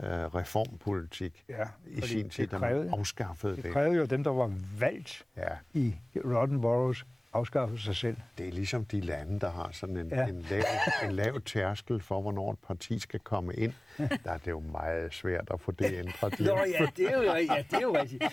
øh, reformpolitik ja, i sin tid, da man afskaffede det. Det krævede jo dem, der var valgt ja. i rotten boroughs, afskaffe sig selv. Det er ligesom de lande, der har sådan en, ja. en, lav, en lav tærskel for, hvornår et parti skal komme ind. Der er det jo meget svært at få det ændret. Nå ja, det er jo, ja, det er jo rigtigt.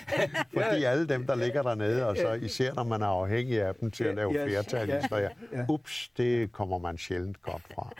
Fordi alle dem, der ligger dernede, og så især når man er afhængig af dem til at lave flertal, ja, ja, ja. ups, det kommer man sjældent godt fra.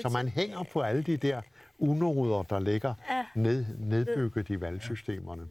Så man hænger på alle de der unoder, der ligger ned, nedbygget i valgsystemerne.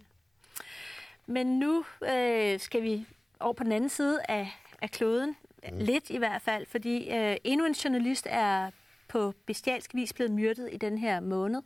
Men nu øh, skal vi over på den anden side af af kloden. Mm. Lidt i hvert fald, fordi øh, endnu en journalist er på bestialsk vis blevet myrdet i den her måned.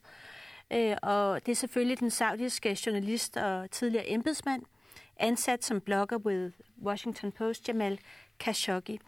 Øh, og det er selvfølgelig den saudiske journalist og tidligere embedsmand, ansat som blogger ved Washington Post, Jamal Khashoggi.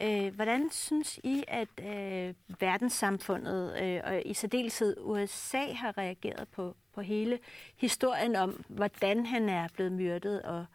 Øh, hvordan synes I, at øh, verdenssamfundet øh, og i særdeleshed USA har reageret på, på hele historien om, hvordan han er blevet myrdet og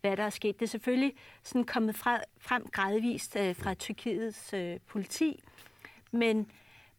hvad der er sket. Det er selvfølgelig sådan kommet fra, frem gradvist øh, fra Tyrkiets øh, politi, men,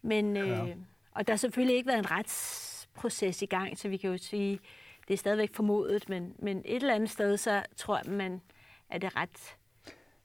men øh, ja. og der har selvfølgelig ikke været en retsproces i gang, så vi kan jo sige, det er stadigvæk formodet, men, men et eller andet sted, så tror man, at det er ret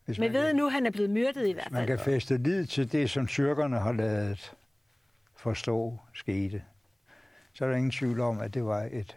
hvis man, man ved nu, at han er blevet myrdet i hvert fald. Man kan fæste lid til det, som tyrkerne har lavet forstå skete. Så er der ingen tvivl om, at det var et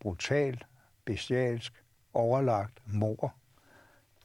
brutalt, bestialsk overlagt mor.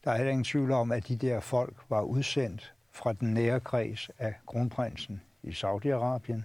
Der er heller ingen tvivl om, at de der folk var udsendt fra den nære kreds af kronprinsen i Saudi-Arabien.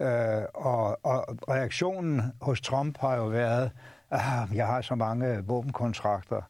Øh, og, og reaktionen hos Trump har jo været, at ah, jeg har så mange våbenkontrakter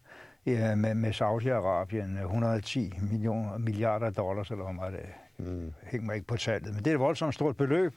øh, med, med Saudi-Arabien, 110 millioner, milliarder dollars, eller hvad det mm. hænger mig ikke på tallet. Men det er et voldsomt stort beløb,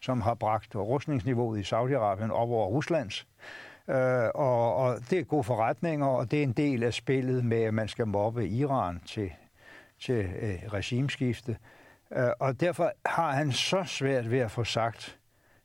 som har bragt rustningsniveauet i Saudi-Arabien op over Ruslands. Øh, og, og det er gode forretninger, og det er en del af spillet med, at man skal mobbe Iran til, til øh, regimeskifte. Øh, og derfor har han så svært ved at få sagt,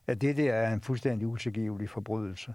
at det der er en fuldstændig utilgivelig forbrydelse.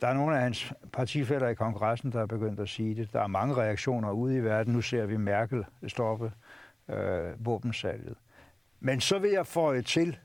Der er nogle af hans partifælder i kongressen, der er begyndt at sige det. Der er mange reaktioner ude i verden. Nu ser vi Merkel stoppe øh, våbensalget. Men så vil jeg føje til,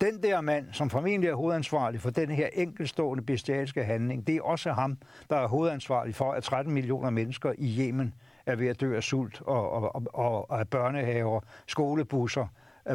den der mand, som formentlig er hovedansvarlig for den her enkelstående bestialske handling, det er også ham, der er hovedansvarlig for, at 13 millioner mennesker i Yemen er ved at dø af sult og, og, og, og af børnehaver, skolebusser,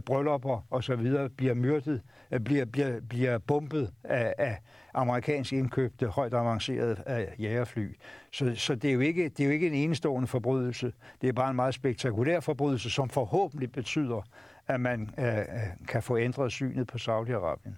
bryllupper og så videre bliver myrdet, øh, bliver, bliver, bliver bombet af, af amerikansk indkøbte, højt avancerede øh, af jægerfly. Så, så det, er jo ikke, det er jo ikke en enestående forbrydelse. Det er bare en meget spektakulær forbrydelse, som forhåbentlig betyder, at man øh, øh kan få ændret synet på Saudi-Arabien.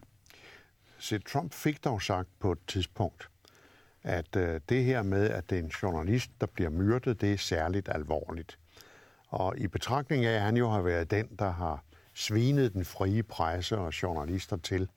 Så Trump fik dog sagt på et tidspunkt, at øh, det her med, at det er en journalist, der bliver myrdet, det er særligt alvorligt. Og i betragtning af, at han jo har været den, der har svinet den frie presse og journalister til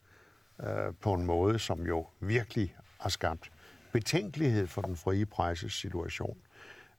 øh, på en måde, som jo virkelig har skabt betænkelighed for den frie presses situation,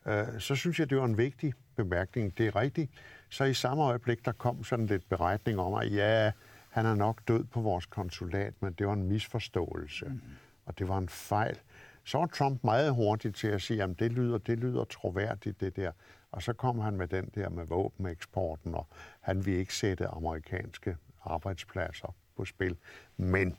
øh, så synes jeg, det var en vigtig bemærkning. Det er rigtigt. Så i samme øjeblik, der kom sådan lidt beretning om, at ja, han er nok død på vores konsulat, men det var en misforståelse, mm. og det var en fejl. Så var Trump meget hurtig til at sige, at det lyder, det lyder troværdigt, det der. Og så kom han med den der med våbeneksporten, og han vil ikke sætte amerikanske arbejdspladser på spil. Men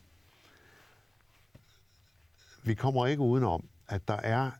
vi kommer ikke udenom, at der er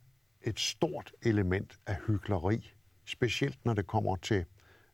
et stort element af hykleri, specielt når det kommer til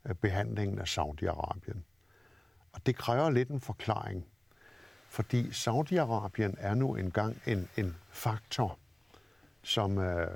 øh, behandlingen af Saudi-Arabien. Og det kræver lidt en forklaring, fordi Saudi-Arabien er nu engang en, en faktor, som øh,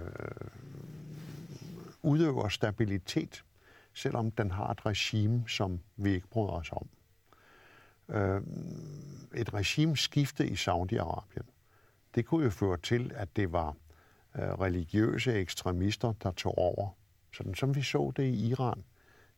udøver stabilitet, selvom den har et regime, som vi ikke bryder os om. Øh, et regimeskifte i Saudi-Arabien, det kunne jo føre til, at det var øh, religiøse ekstremister, der tog over. Sådan som vi så det i Iran.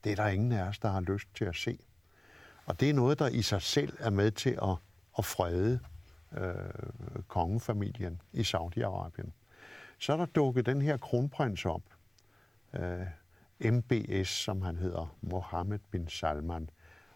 Det er der ingen af os, der har lyst til at se. Og det er noget, der i sig selv er med til at, at frede øh, kongefamilien i Saudi-Arabien. Så er der dukket den her kronprins op, øh, MBS, som han hedder, Mohammed bin Salman.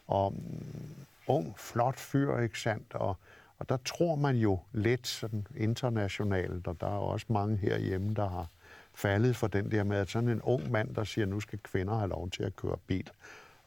Og um, ung, flot fyr, ikke sandt? Og, og der tror man jo lidt sådan internationalt, og der er også mange herhjemme, der har faldet for den der med, at sådan en ung mand, der siger, nu skal kvinder have lov til at køre bil.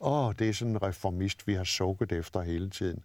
Åh, det er sådan en reformist, vi har sukket efter hele tiden.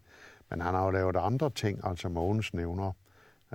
Men han har jo lavet andre ting, altså Mogens nævner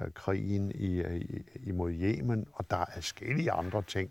øh, krigen i, i, imod Yemen, og der er forskellige andre ting.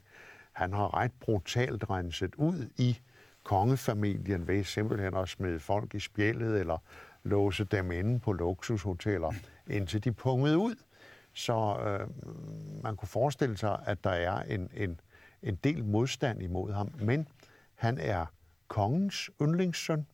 Han har ret brutalt renset ud i kongefamilien ved simpelthen at smide folk i spjældet eller låse dem inde på luksushoteller, indtil de pungede ud. Så øh, man kunne forestille sig, at der er en, en, en del modstand imod ham. Men han er kongens yndlingssøn.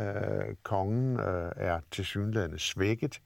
Øh, kongen øh, er tilsyneladende svækket.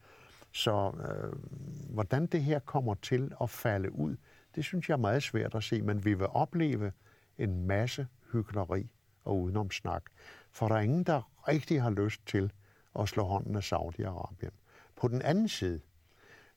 Så øh, hvordan det her kommer til at falde ud, det synes jeg er meget svært at se, men vi vil opleve en masse hyggeleri og udenomsnak. For der er ingen, der rigtig har lyst til at slå hånden af Saudi-Arabien. På den anden side,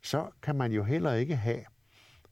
så kan man jo heller ikke have,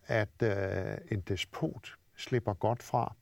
at øh, en despot slipper godt fra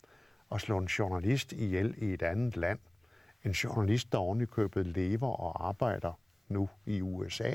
at slå en journalist ihjel i et andet land. En journalist, der ovenikøbet lever og arbejder nu i USA.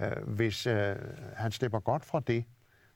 Øh, hvis øh, han slipper godt fra det,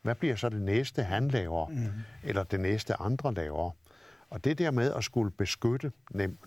hvad bliver så det næste, han laver, mm. eller det næste, andre laver? Og det der med at skulle beskytte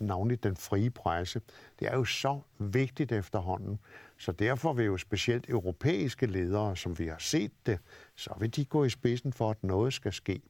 navnligt den frie presse, det er jo så vigtigt efterhånden. Så derfor vil jo specielt europæiske ledere, som vi har set det, så vil de gå i spidsen for, at noget skal ske.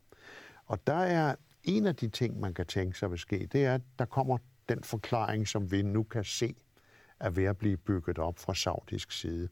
Og der er en af de ting, man kan tænke sig vil ske, det er, at der kommer den forklaring, som vi nu kan se, er ved at blive bygget op fra saudisk side.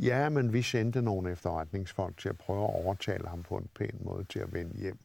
Ja, men vi sendte nogle efterretningsfolk til at prøve at overtale ham på en pæn måde til at vende hjem.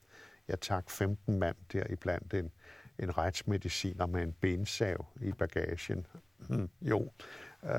Jeg tak 15 mand der iblandt en, en retsmediciner med en bensav i bagagen. Hmm, jo, øh,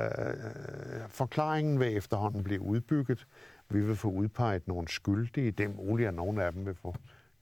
forklaringen vil efterhånden blive udbygget. Vi vil få udpeget nogle skyldige. Det er muligt, at nogle af dem vil få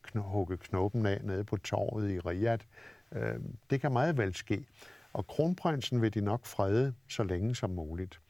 kn- hugget knoppen af nede på torvet i Riyadh. Øh, det kan meget vel ske. Og kronprinsen vil de nok frede så længe som muligt.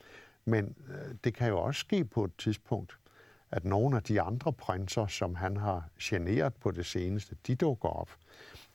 Men øh, det kan jo også ske på et tidspunkt, at nogle af de andre prinser, som han har generet på det seneste, de dukker op.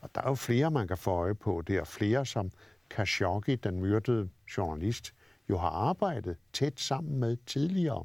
Og der er jo flere, man kan få øje på. Det er flere, som Khashoggi, den myrdede journalist, jo har arbejdet tæt sammen med tidligere.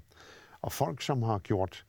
Og folk, som har gjort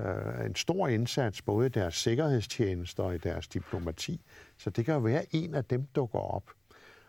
øh, en stor indsats både i deres sikkerhedstjenester og i deres diplomati. Så det kan jo være, at en af dem dukker op.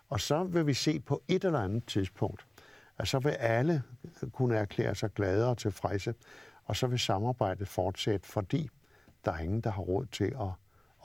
Og så vil vi se på et eller andet tidspunkt, at så vil alle kunne erklære sig glade og tilfredse, og så vil samarbejdet fortsætte, fordi der er ingen, der har råd til at,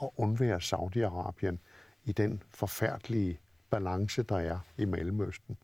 at undvære Saudi-Arabien i den forfærdelige balance, der er i Mellemøsten.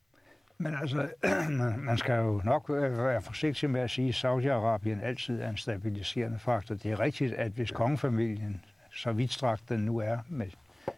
Men altså, man skal jo nok øh, være forsigtig med at sige, at Saudi-Arabien altid er en stabiliserende faktor. Det er rigtigt, at hvis kongefamilien, så vidtstrakt den nu er, med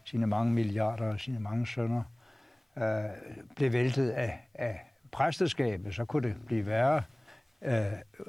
sine mange milliarder og sine mange sønner, øh, blev væltet af, af præsteskabet, så kunne det blive værre øh,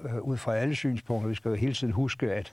øh, ud fra alle synspunkter. Vi skal jo hele tiden huske, at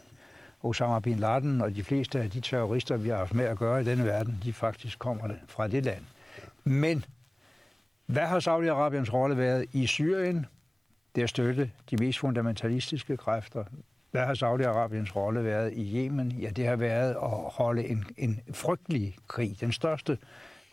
Osama Bin Laden og de fleste af de terrorister, vi har haft med at gøre i denne verden, de faktisk kommer fra det land. Men hvad har Saudi-Arabiens rolle været i Syrien? Det at støtte de mest fundamentalistiske kræfter. Hvad har Saudi-Arabiens rolle været i Yemen? Ja, det har været at holde en, en frygtelig krig, den største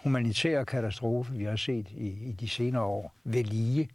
humanitære katastrofe, vi har set i, i de senere år, ved lige.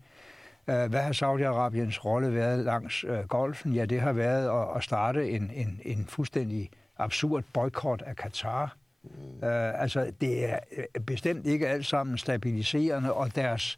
Øh, hvad har Saudi-Arabiens rolle været langs uh, golfen? Ja, det har været at, at starte en, en, en fuldstændig absurd boykot af Katar. Mm. Uh, altså, det er bestemt ikke alt sammen stabiliserende, og deres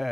uh,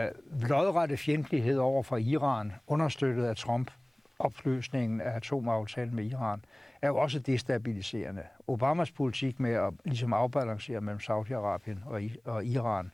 lodrette fjendtlighed over for Iran, understøttet af Trump, opløsningen af atomaftalen med Iran, er jo også destabiliserende. Obamas politik med at ligesom afbalancere mellem Saudi-Arabien og, og Iran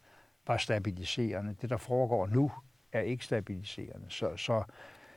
var stabiliserende. Det, der foregår nu, er ikke stabiliserende. Så, så,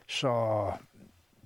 så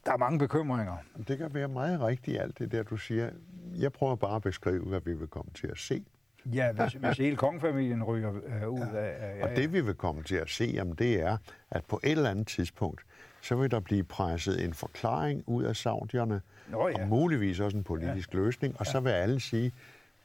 der er mange bekymringer. Det kan være meget rigtigt alt det der, du siger. Jeg prøver bare at beskrive, hvad vi vil komme til at se. Ja, hvis, hvis hele kongefamilien ryger øh, ud ja. af... Ja, ja. Og det vi vil komme til at se, jamen, det er, at på et eller andet tidspunkt, så vil der blive presset en forklaring ud af saudierne, Nå, ja. og muligvis også en politisk ja. løsning, og ja. så vil alle sige,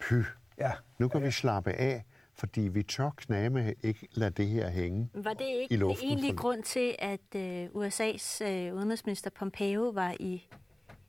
py, ja. nu kan ja. vi slappe af, fordi vi tør kname ikke lade det her hænge Var det ikke i luften. egentlig grund til, at uh, USA's uh, udenrigsminister Pompeo var i,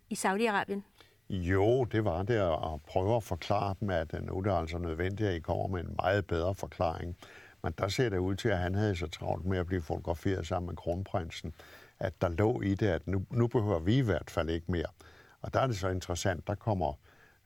i Saudi-Arabien? Jo, det var det, at prøve at forklare dem, at nu er det altså nødvendigt, at I kommer med en meget bedre forklaring. Men der ser det ud til, at han havde så travlt med at blive fotograferet sammen med kronprinsen, at der lå i det, at nu, nu behøver vi i hvert fald ikke mere. Og der er det så interessant, der kommer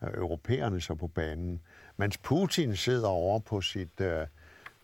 øh, europæerne så på banen. Mens Putin sidder over på sit øh,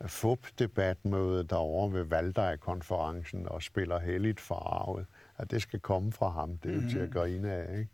FUP-debatmøde derovre ved Valdaj-konferencen og spiller heldigt farvet, at det skal komme fra ham, det er jo mm. til at mhm. grine af, ikke?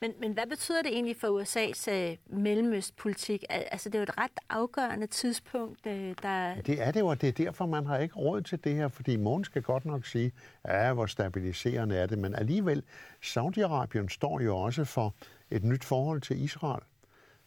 Men, men hvad betyder det egentlig for USA's øh, mellemøstpolitik? Altså, det er jo et ret afgørende tidspunkt, øh, der... Det er det jo, og det er derfor, man har ikke råd til det her, fordi morgen skal godt nok sige, ja, hvor stabiliserende er det, men alligevel, Saudi-Arabien står jo også for et nyt forhold til Israel.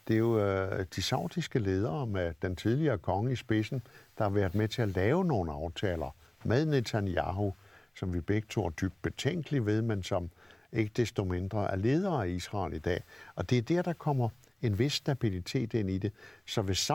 Det er jo øh, de saudiske ledere med den tidligere konge i spidsen, der har været med til at lave nogle aftaler med Netanyahu, som vi begge to er dybt betænkelige ved, men som ikke desto mindre er ledere af Israel i dag. Og det er der, der kommer en vis stabilitet ind i det. Så hvis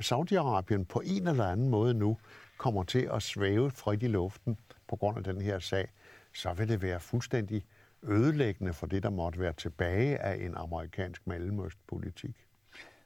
Saudi-Arabien på en eller anden måde nu kommer til at svæve frit i luften på grund af den her sag, så vil det være fuldstændig ødelæggende for det, der måtte være tilbage af en amerikansk mellemøstpolitik.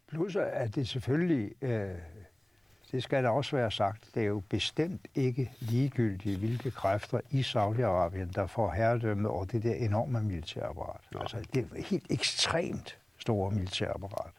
Plus er det selvfølgelig øh, det skal der også være sagt, det er jo bestemt ikke ligegyldigt, hvilke kræfter i Saudi-Arabien, der får herredømme over det der enorme militærapparat. Ja. Altså, det er helt ekstremt store militærapparat,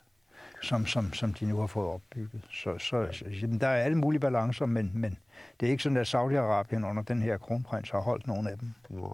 som, som, som de nu har fået opbygget. Så, så, så jamen, der er alle mulige balancer, men, men det er ikke sådan, at Saudi-Arabien under den her kronprins har holdt nogen af dem. Nej.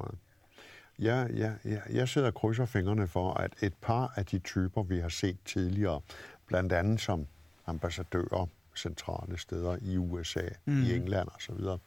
Ja, ja, ja, jeg sidder og krydser fingrene for, at et par af de typer, vi har set tidligere, blandt andet som ambassadører centrale steder i USA, mm. i England og så videre,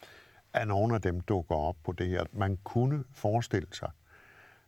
at nogle af dem dukker op på det her. Man kunne forestille sig,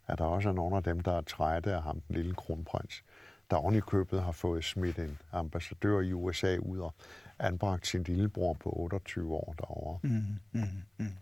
at der også er nogle af dem, der er trætte af ham, den lille kronprins, der oven i købet har fået smidt en ambassadør i USA ud og anbragt sin lillebror på 28 år derovre. Mm, mm, mm.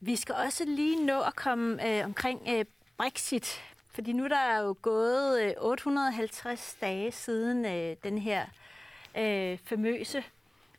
Vi skal også lige nå at komme øh, omkring øh, Brexit, fordi nu der er jo gået øh, 850 dage siden øh, den her øh, famøse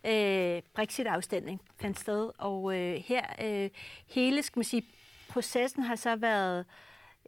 øh, Brexit-afstemning fandt sted. Og øh, her øh, hele, skal man sige, processen har så været,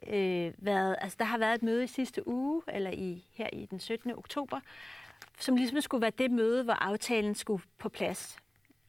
øh, været, altså der har været et møde i sidste uge, eller i her i den 17. oktober, som ligesom skulle være det møde, hvor aftalen skulle på plads.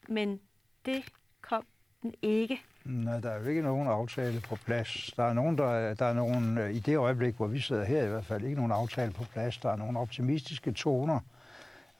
Men det kom den ikke. Nej, der er jo ikke nogen aftale på plads. Der er nogen, der, der er nogen, øh, i det øjeblik, hvor vi sidder her i hvert fald, ikke nogen aftale på plads. Der er nogle optimistiske toner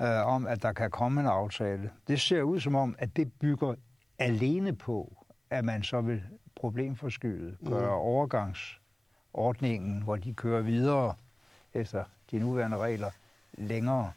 øh, om, at der kan komme en aftale. Det ser ud som om, at det bygger alene på, at man så vil problemforskyde, gøre mm. overgangsordningen, hvor de kører videre efter de nuværende regler, længere.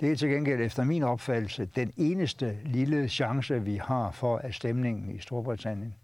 Det er til gengæld efter min opfattelse den eneste lille chance, vi har for, at stemningen i Storbritannien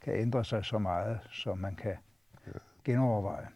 kan ændre sig så meget, som man kan genoverveje.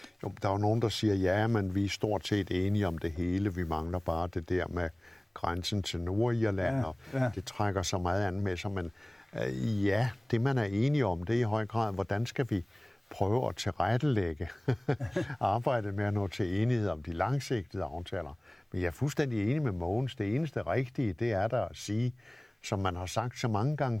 Jo, der er jo nogen, der siger, ja, men vi er stort set enige om det hele. Vi mangler bare det der med grænsen til Nordirland, ja, og ja. det trækker så meget an med sig. Men øh, ja, det man er enige om, det er i høj grad, hvordan skal vi prøve at tilrettelægge arbejdet med at nå til enighed om de langsigtede aftaler. Men jeg er fuldstændig enig med Mogens. Det eneste rigtige, det er der at sige, som man har sagt så mange gange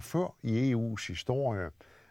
før i EU's historie,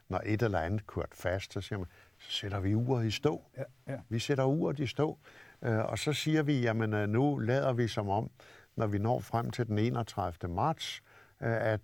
når et eller andet kørt fast, så siger man, sætter vi uret i stå. Ja, ja. Vi sætter uret i stå, øh, og så siger vi, jamen øh, nu lader vi som om, når vi når frem til den 31. marts, øh, at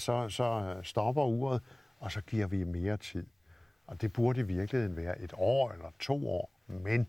så, så stopper uret, og så giver vi mere tid. Og det burde i virkeligheden være et år eller to år. Men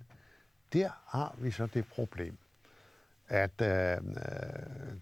der har vi så det problem, at øh,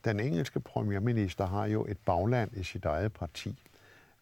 den engelske premierminister har jo et bagland i sit eget parti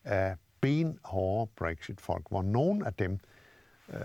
af benhårde Brexit-folk, hvor nogen af dem, øh,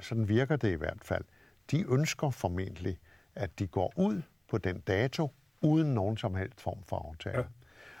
sådan virker det i hvert fald, de ønsker formentlig, at de går ud på den dato, uden nogen som helst form for aftale.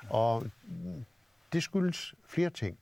Ja. Og det skyldes flere ting.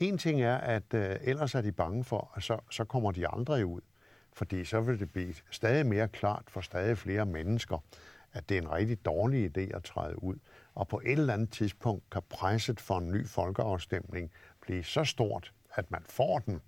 En ting er, at øh, ellers er de bange for, at så, så kommer de aldrig ud. Fordi så vil det blive stadig mere klart for stadig flere mennesker, at det er en rigtig dårlig idé at træde ud. Og på et eller andet tidspunkt kan presset for en ny folkeafstemning blive så stort, at man får den.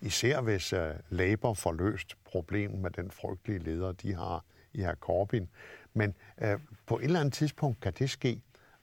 Især hvis uh, Labour får løst problemet med den frygtelige leder, de har i her Corbyn. Men uh, på et eller andet tidspunkt kan det ske.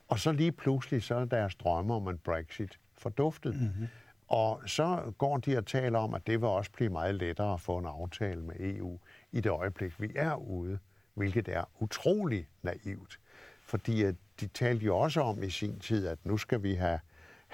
Og så lige pludselig så er deres drømme om en Brexit forduftet. Mm-hmm. Og så går de og taler om, at det vil også blive meget lettere at få en aftale med EU i det øjeblik, vi er ude, hvilket er utrolig naivt. Fordi at de talte jo også om i sin tid, at nu skal vi have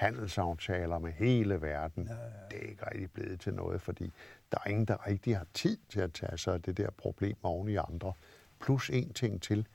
handelsaftaler med hele verden. Ja, ja. Det er ikke rigtig blevet til noget, fordi der er ingen, der rigtig har tid til at tage sig af det der problem oven i andre. Plus en ting til.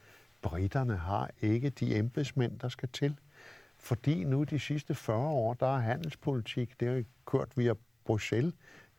Britterne har ikke de embedsmænd, der skal til. Fordi nu de sidste 40 år, der er handelspolitik, det har kørt via Bruxelles.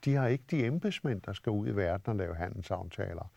De har ikke de embedsmænd, der skal ud i verden og lave handelsaftaler.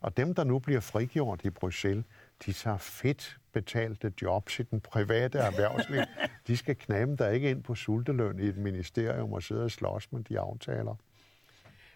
Og dem, der nu bliver frigjort i Bruxelles, de tager fedt betalte jobs i den private erhvervsliv. de skal knamme der ikke ind på sulteløn i et ministerium og sidde og slås med de aftaler.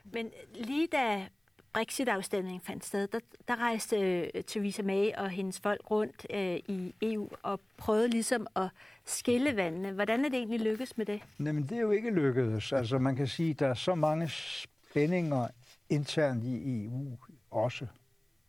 Men lige da Brexit-afstemningen fandt sted, der, der rejste uh, Theresa May og hendes folk rundt uh, i EU og prøvede ligesom at skille vandene. Hvordan er det egentlig lykkedes med det? Jamen, det er jo ikke lykkedes. Altså, man kan sige, at der er så mange spændinger internt i EU også,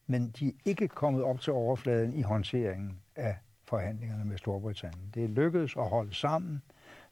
men de er ikke kommet op til overfladen i håndteringen af forhandlingerne med Storbritannien. Det er lykkedes at holde sammen.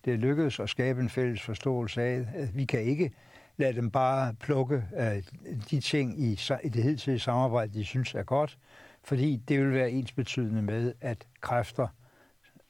Det er lykkedes at skabe en fælles forståelse af, at vi kan ikke lade dem bare plukke øh, de ting i, i det hidtidige samarbejde, de synes er godt, fordi det vil være ens betydende med, at kræfter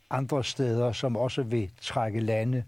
andre steder, som også vil trække lande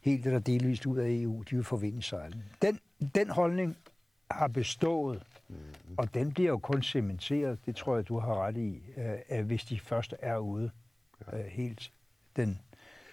helt eller delvist ud af EU, de vil forvinde sig. Den, den holdning har bestået, mm. og den bliver jo kun cementeret, det tror jeg, du har ret i, uh, hvis de først er ude uh, helt den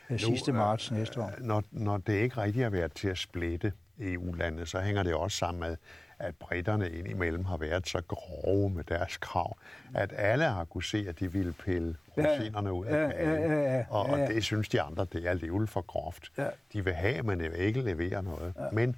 uh, sidste marts næste år. Når, når det ikke rigtig har været til at splitte, EU-lande, så hænger det også sammen med, at britterne indimellem har været så grove med deres krav, at alle har kunne se, at de ville pille rosinerne ud af kagen. Ja, ja, ja, ja, og, og det synes de andre, det er alligevel for groft. Ja. De vil have, men de vil ikke levere noget. Ja. Men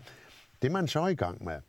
det man så er i gang med,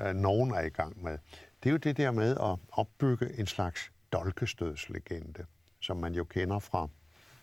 øh, nogen er i gang med, det er jo det der med at opbygge en slags dolkestødslegende, som man jo kender fra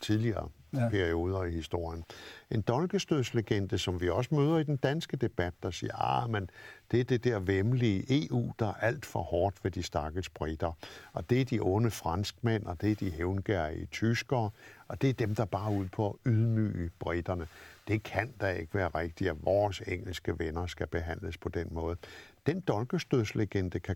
tidligere ja. perioder i historien. En dolkestødslegende, som vi også møder i den danske debat, der siger, ah, men det er det der vemmelige EU, der er alt for hårdt ved de stakkels britter. Og det er de onde franskmænd, og det er de hævngærige tyskere, og det er dem, der bare er ude på at ydmyge britterne. Det kan da ikke være rigtigt, at vores engelske venner skal behandles på den måde. Den dolkestødslegende kan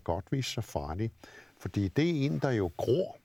godt vise sig farlig, fordi det er en, der jo gror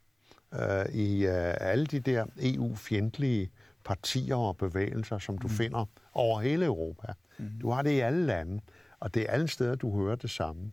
øh, i øh, alle de der EU-fjendtlige partier og bevægelser, som du mm. finder over hele Europa. Mm. Du har det i alle lande, og det er alle steder, du hører det samme.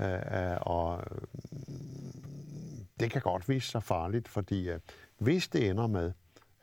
Øh, øh og det kan godt vise sig farligt, fordi øh, hvis det ender med,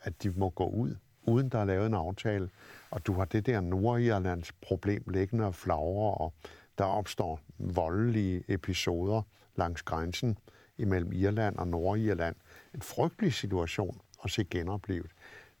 at de må gå ud, uden der er lavet en aftale, og du har det der Nordirlands problem liggende og flagre, og der opstår voldelige episoder langs grænsen, imellem Irland og Nordirland. En frygtelig situation at se genoplevet.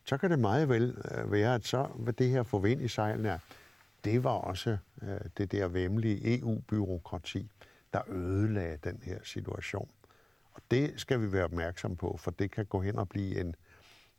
Så kan det meget vel øh, være, at så hvad det her få vind i sejlene det var også øh, det der vemmelige EU-byråkrati, der ødelagde den her situation. Og det skal vi være opmærksom på, for det kan gå hen og blive en,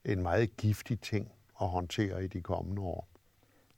en meget giftig ting at håndtere i de kommende år.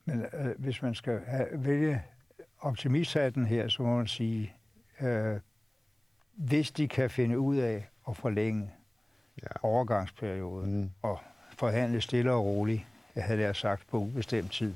Men øh, hvis man skal have, vælge optimisthatten her, så må man sige, øh, hvis de kan finde ud af at forlænge ja. overgangsperioden mm. og forhandle stille og roligt, jeg havde jeg sagt, på ubestemt tid,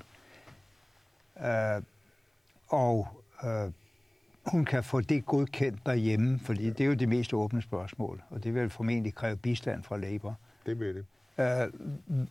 øh, og øh, hun kan få det godkendt derhjemme, fordi det er jo det mest åbne spørgsmål, og det vil formentlig kræve bistand fra Labour. Det vil det. Øh,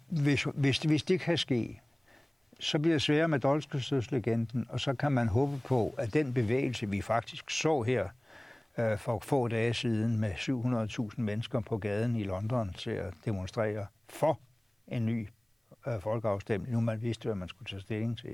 hvis, hvis, hvis det kan ske, så bliver det sværere med Dolskestødslegenden, og så kan man håbe på, at den bevægelse, vi faktisk så her øh, for få dage siden med 700.000 mennesker på gaden i London til at demonstrere for en ny øh, folkeafstemning, nu man vidste, hvad man skulle tage stilling til,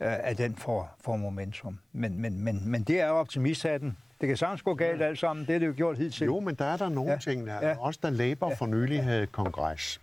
øh, at den får, får momentum. Men, men, men, men det er optimisthatten. Det kan sagtens gå galt alt sammen. Det er det jo gjort hidtil. Jo, men der er der nogle ja. ting. Der. Ja. Også da Labour ja. for nylig havde kongres,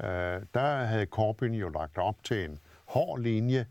øh, der havde Corbyn jo lagt op til en hård linje.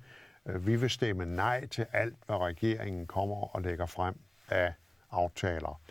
Øh, vi vil stemme nej til alt, hvad regeringen kommer og lægger frem af aftaler.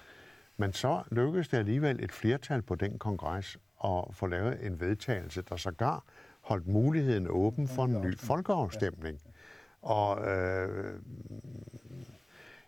Men så lykkedes det alligevel et flertal på den kongres at få lavet en vedtagelse, der sågar holdt muligheden åben for en ny folkeafstemning. Og øh,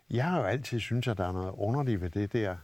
jeg har jo altid syntes, at der er noget underligt ved det der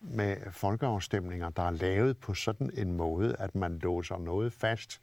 med folkeafstemninger, der er lavet på sådan en måde, at man låser noget fast.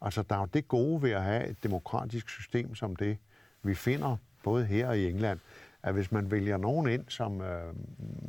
Altså, der er jo det gode ved at have et demokratisk system som det, vi finder både her og i England, at hvis man vælger nogen ind, som øh,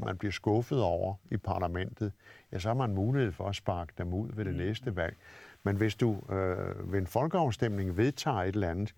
man bliver skuffet over i parlamentet, ja, så har man mulighed for at sparke dem ud ved det mm. næste valg. Men hvis du øh, ved en folkeafstemning vedtager et eller andet,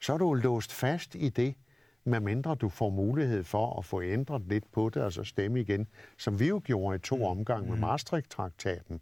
så er du låst fast i det, medmindre du får mulighed for at få ændret lidt på det, og så stemme igen, som vi jo gjorde i to mm. omgange med mm. Maastricht-traktaten.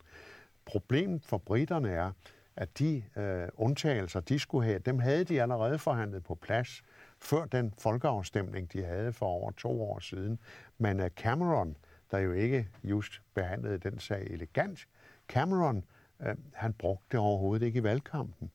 Problemet for britterne er, at de øh, undtagelser, de skulle have, dem havde de allerede forhandlet på plads før den folkeafstemning, de havde for over to år siden. Men øh, Cameron, der jo ikke just behandlede den sag elegant, Cameron, øh, han brugte det overhovedet ikke i valgkampen.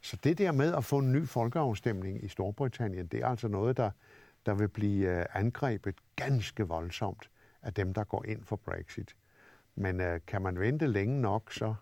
Så det der med at få en ny folkeafstemning i Storbritannien, det er altså noget, der, der vil blive øh, angrebet ganske voldsomt af dem, der går ind for Brexit. Men øh, kan man vente længe nok, så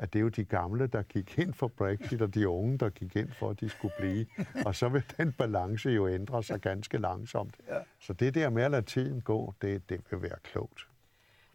at det er jo de gamle, der gik ind for Brexit, og de unge, der gik ind for, at de skulle blive. Og så vil den balance jo ændre sig ganske langsomt. Ja. Så det der med at lade tiden gå, det, det vil være klogt.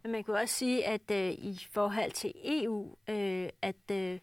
Men man kunne også sige, at øh, i forhold til EU, øh, at øh,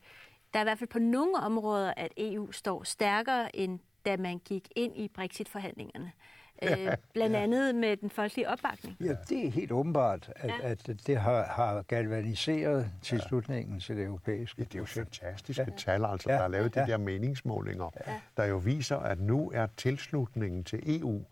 der er i hvert fald på nogle områder, at EU står stærkere, end da man gik ind i Brexit-forhandlingerne øh, blandt andet med den folkelige opbakning. Ja, det er helt åbenbart, at, ja. at det har, har galvaniseret tilslutningen ja. til det europæiske ja, Det er jo fantastiske ja. tal, altså, ja. der er lavet ja. de der meningsmålinger, ja. der jo viser, at nu er tilslutningen til EU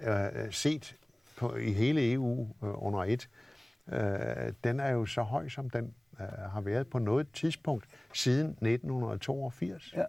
øh, set på, i hele EU øh, under et, øh, den er jo så høj, som den øh, har været på noget tidspunkt siden 1982. Ja.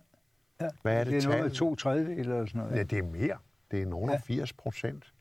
Ja. Hvad er det, det er noget to tredje eller sådan noget. Ja, det er mere. Det er nogle af 80 procent.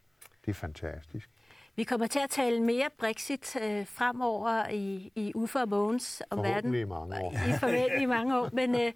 Det er fantastisk. Vi kommer til at tale mere Brexit øh, fremover i, i Uffe og Mogens om verden. i mange år. I forhåbentlig i mange år. Men øh,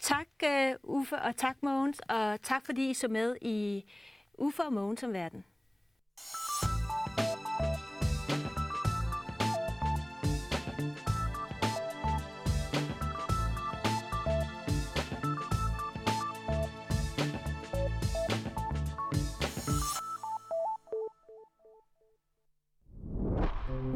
tak øh, Uffe og tak Mogens, og tak fordi I så med i Uffe og Mogens om verden.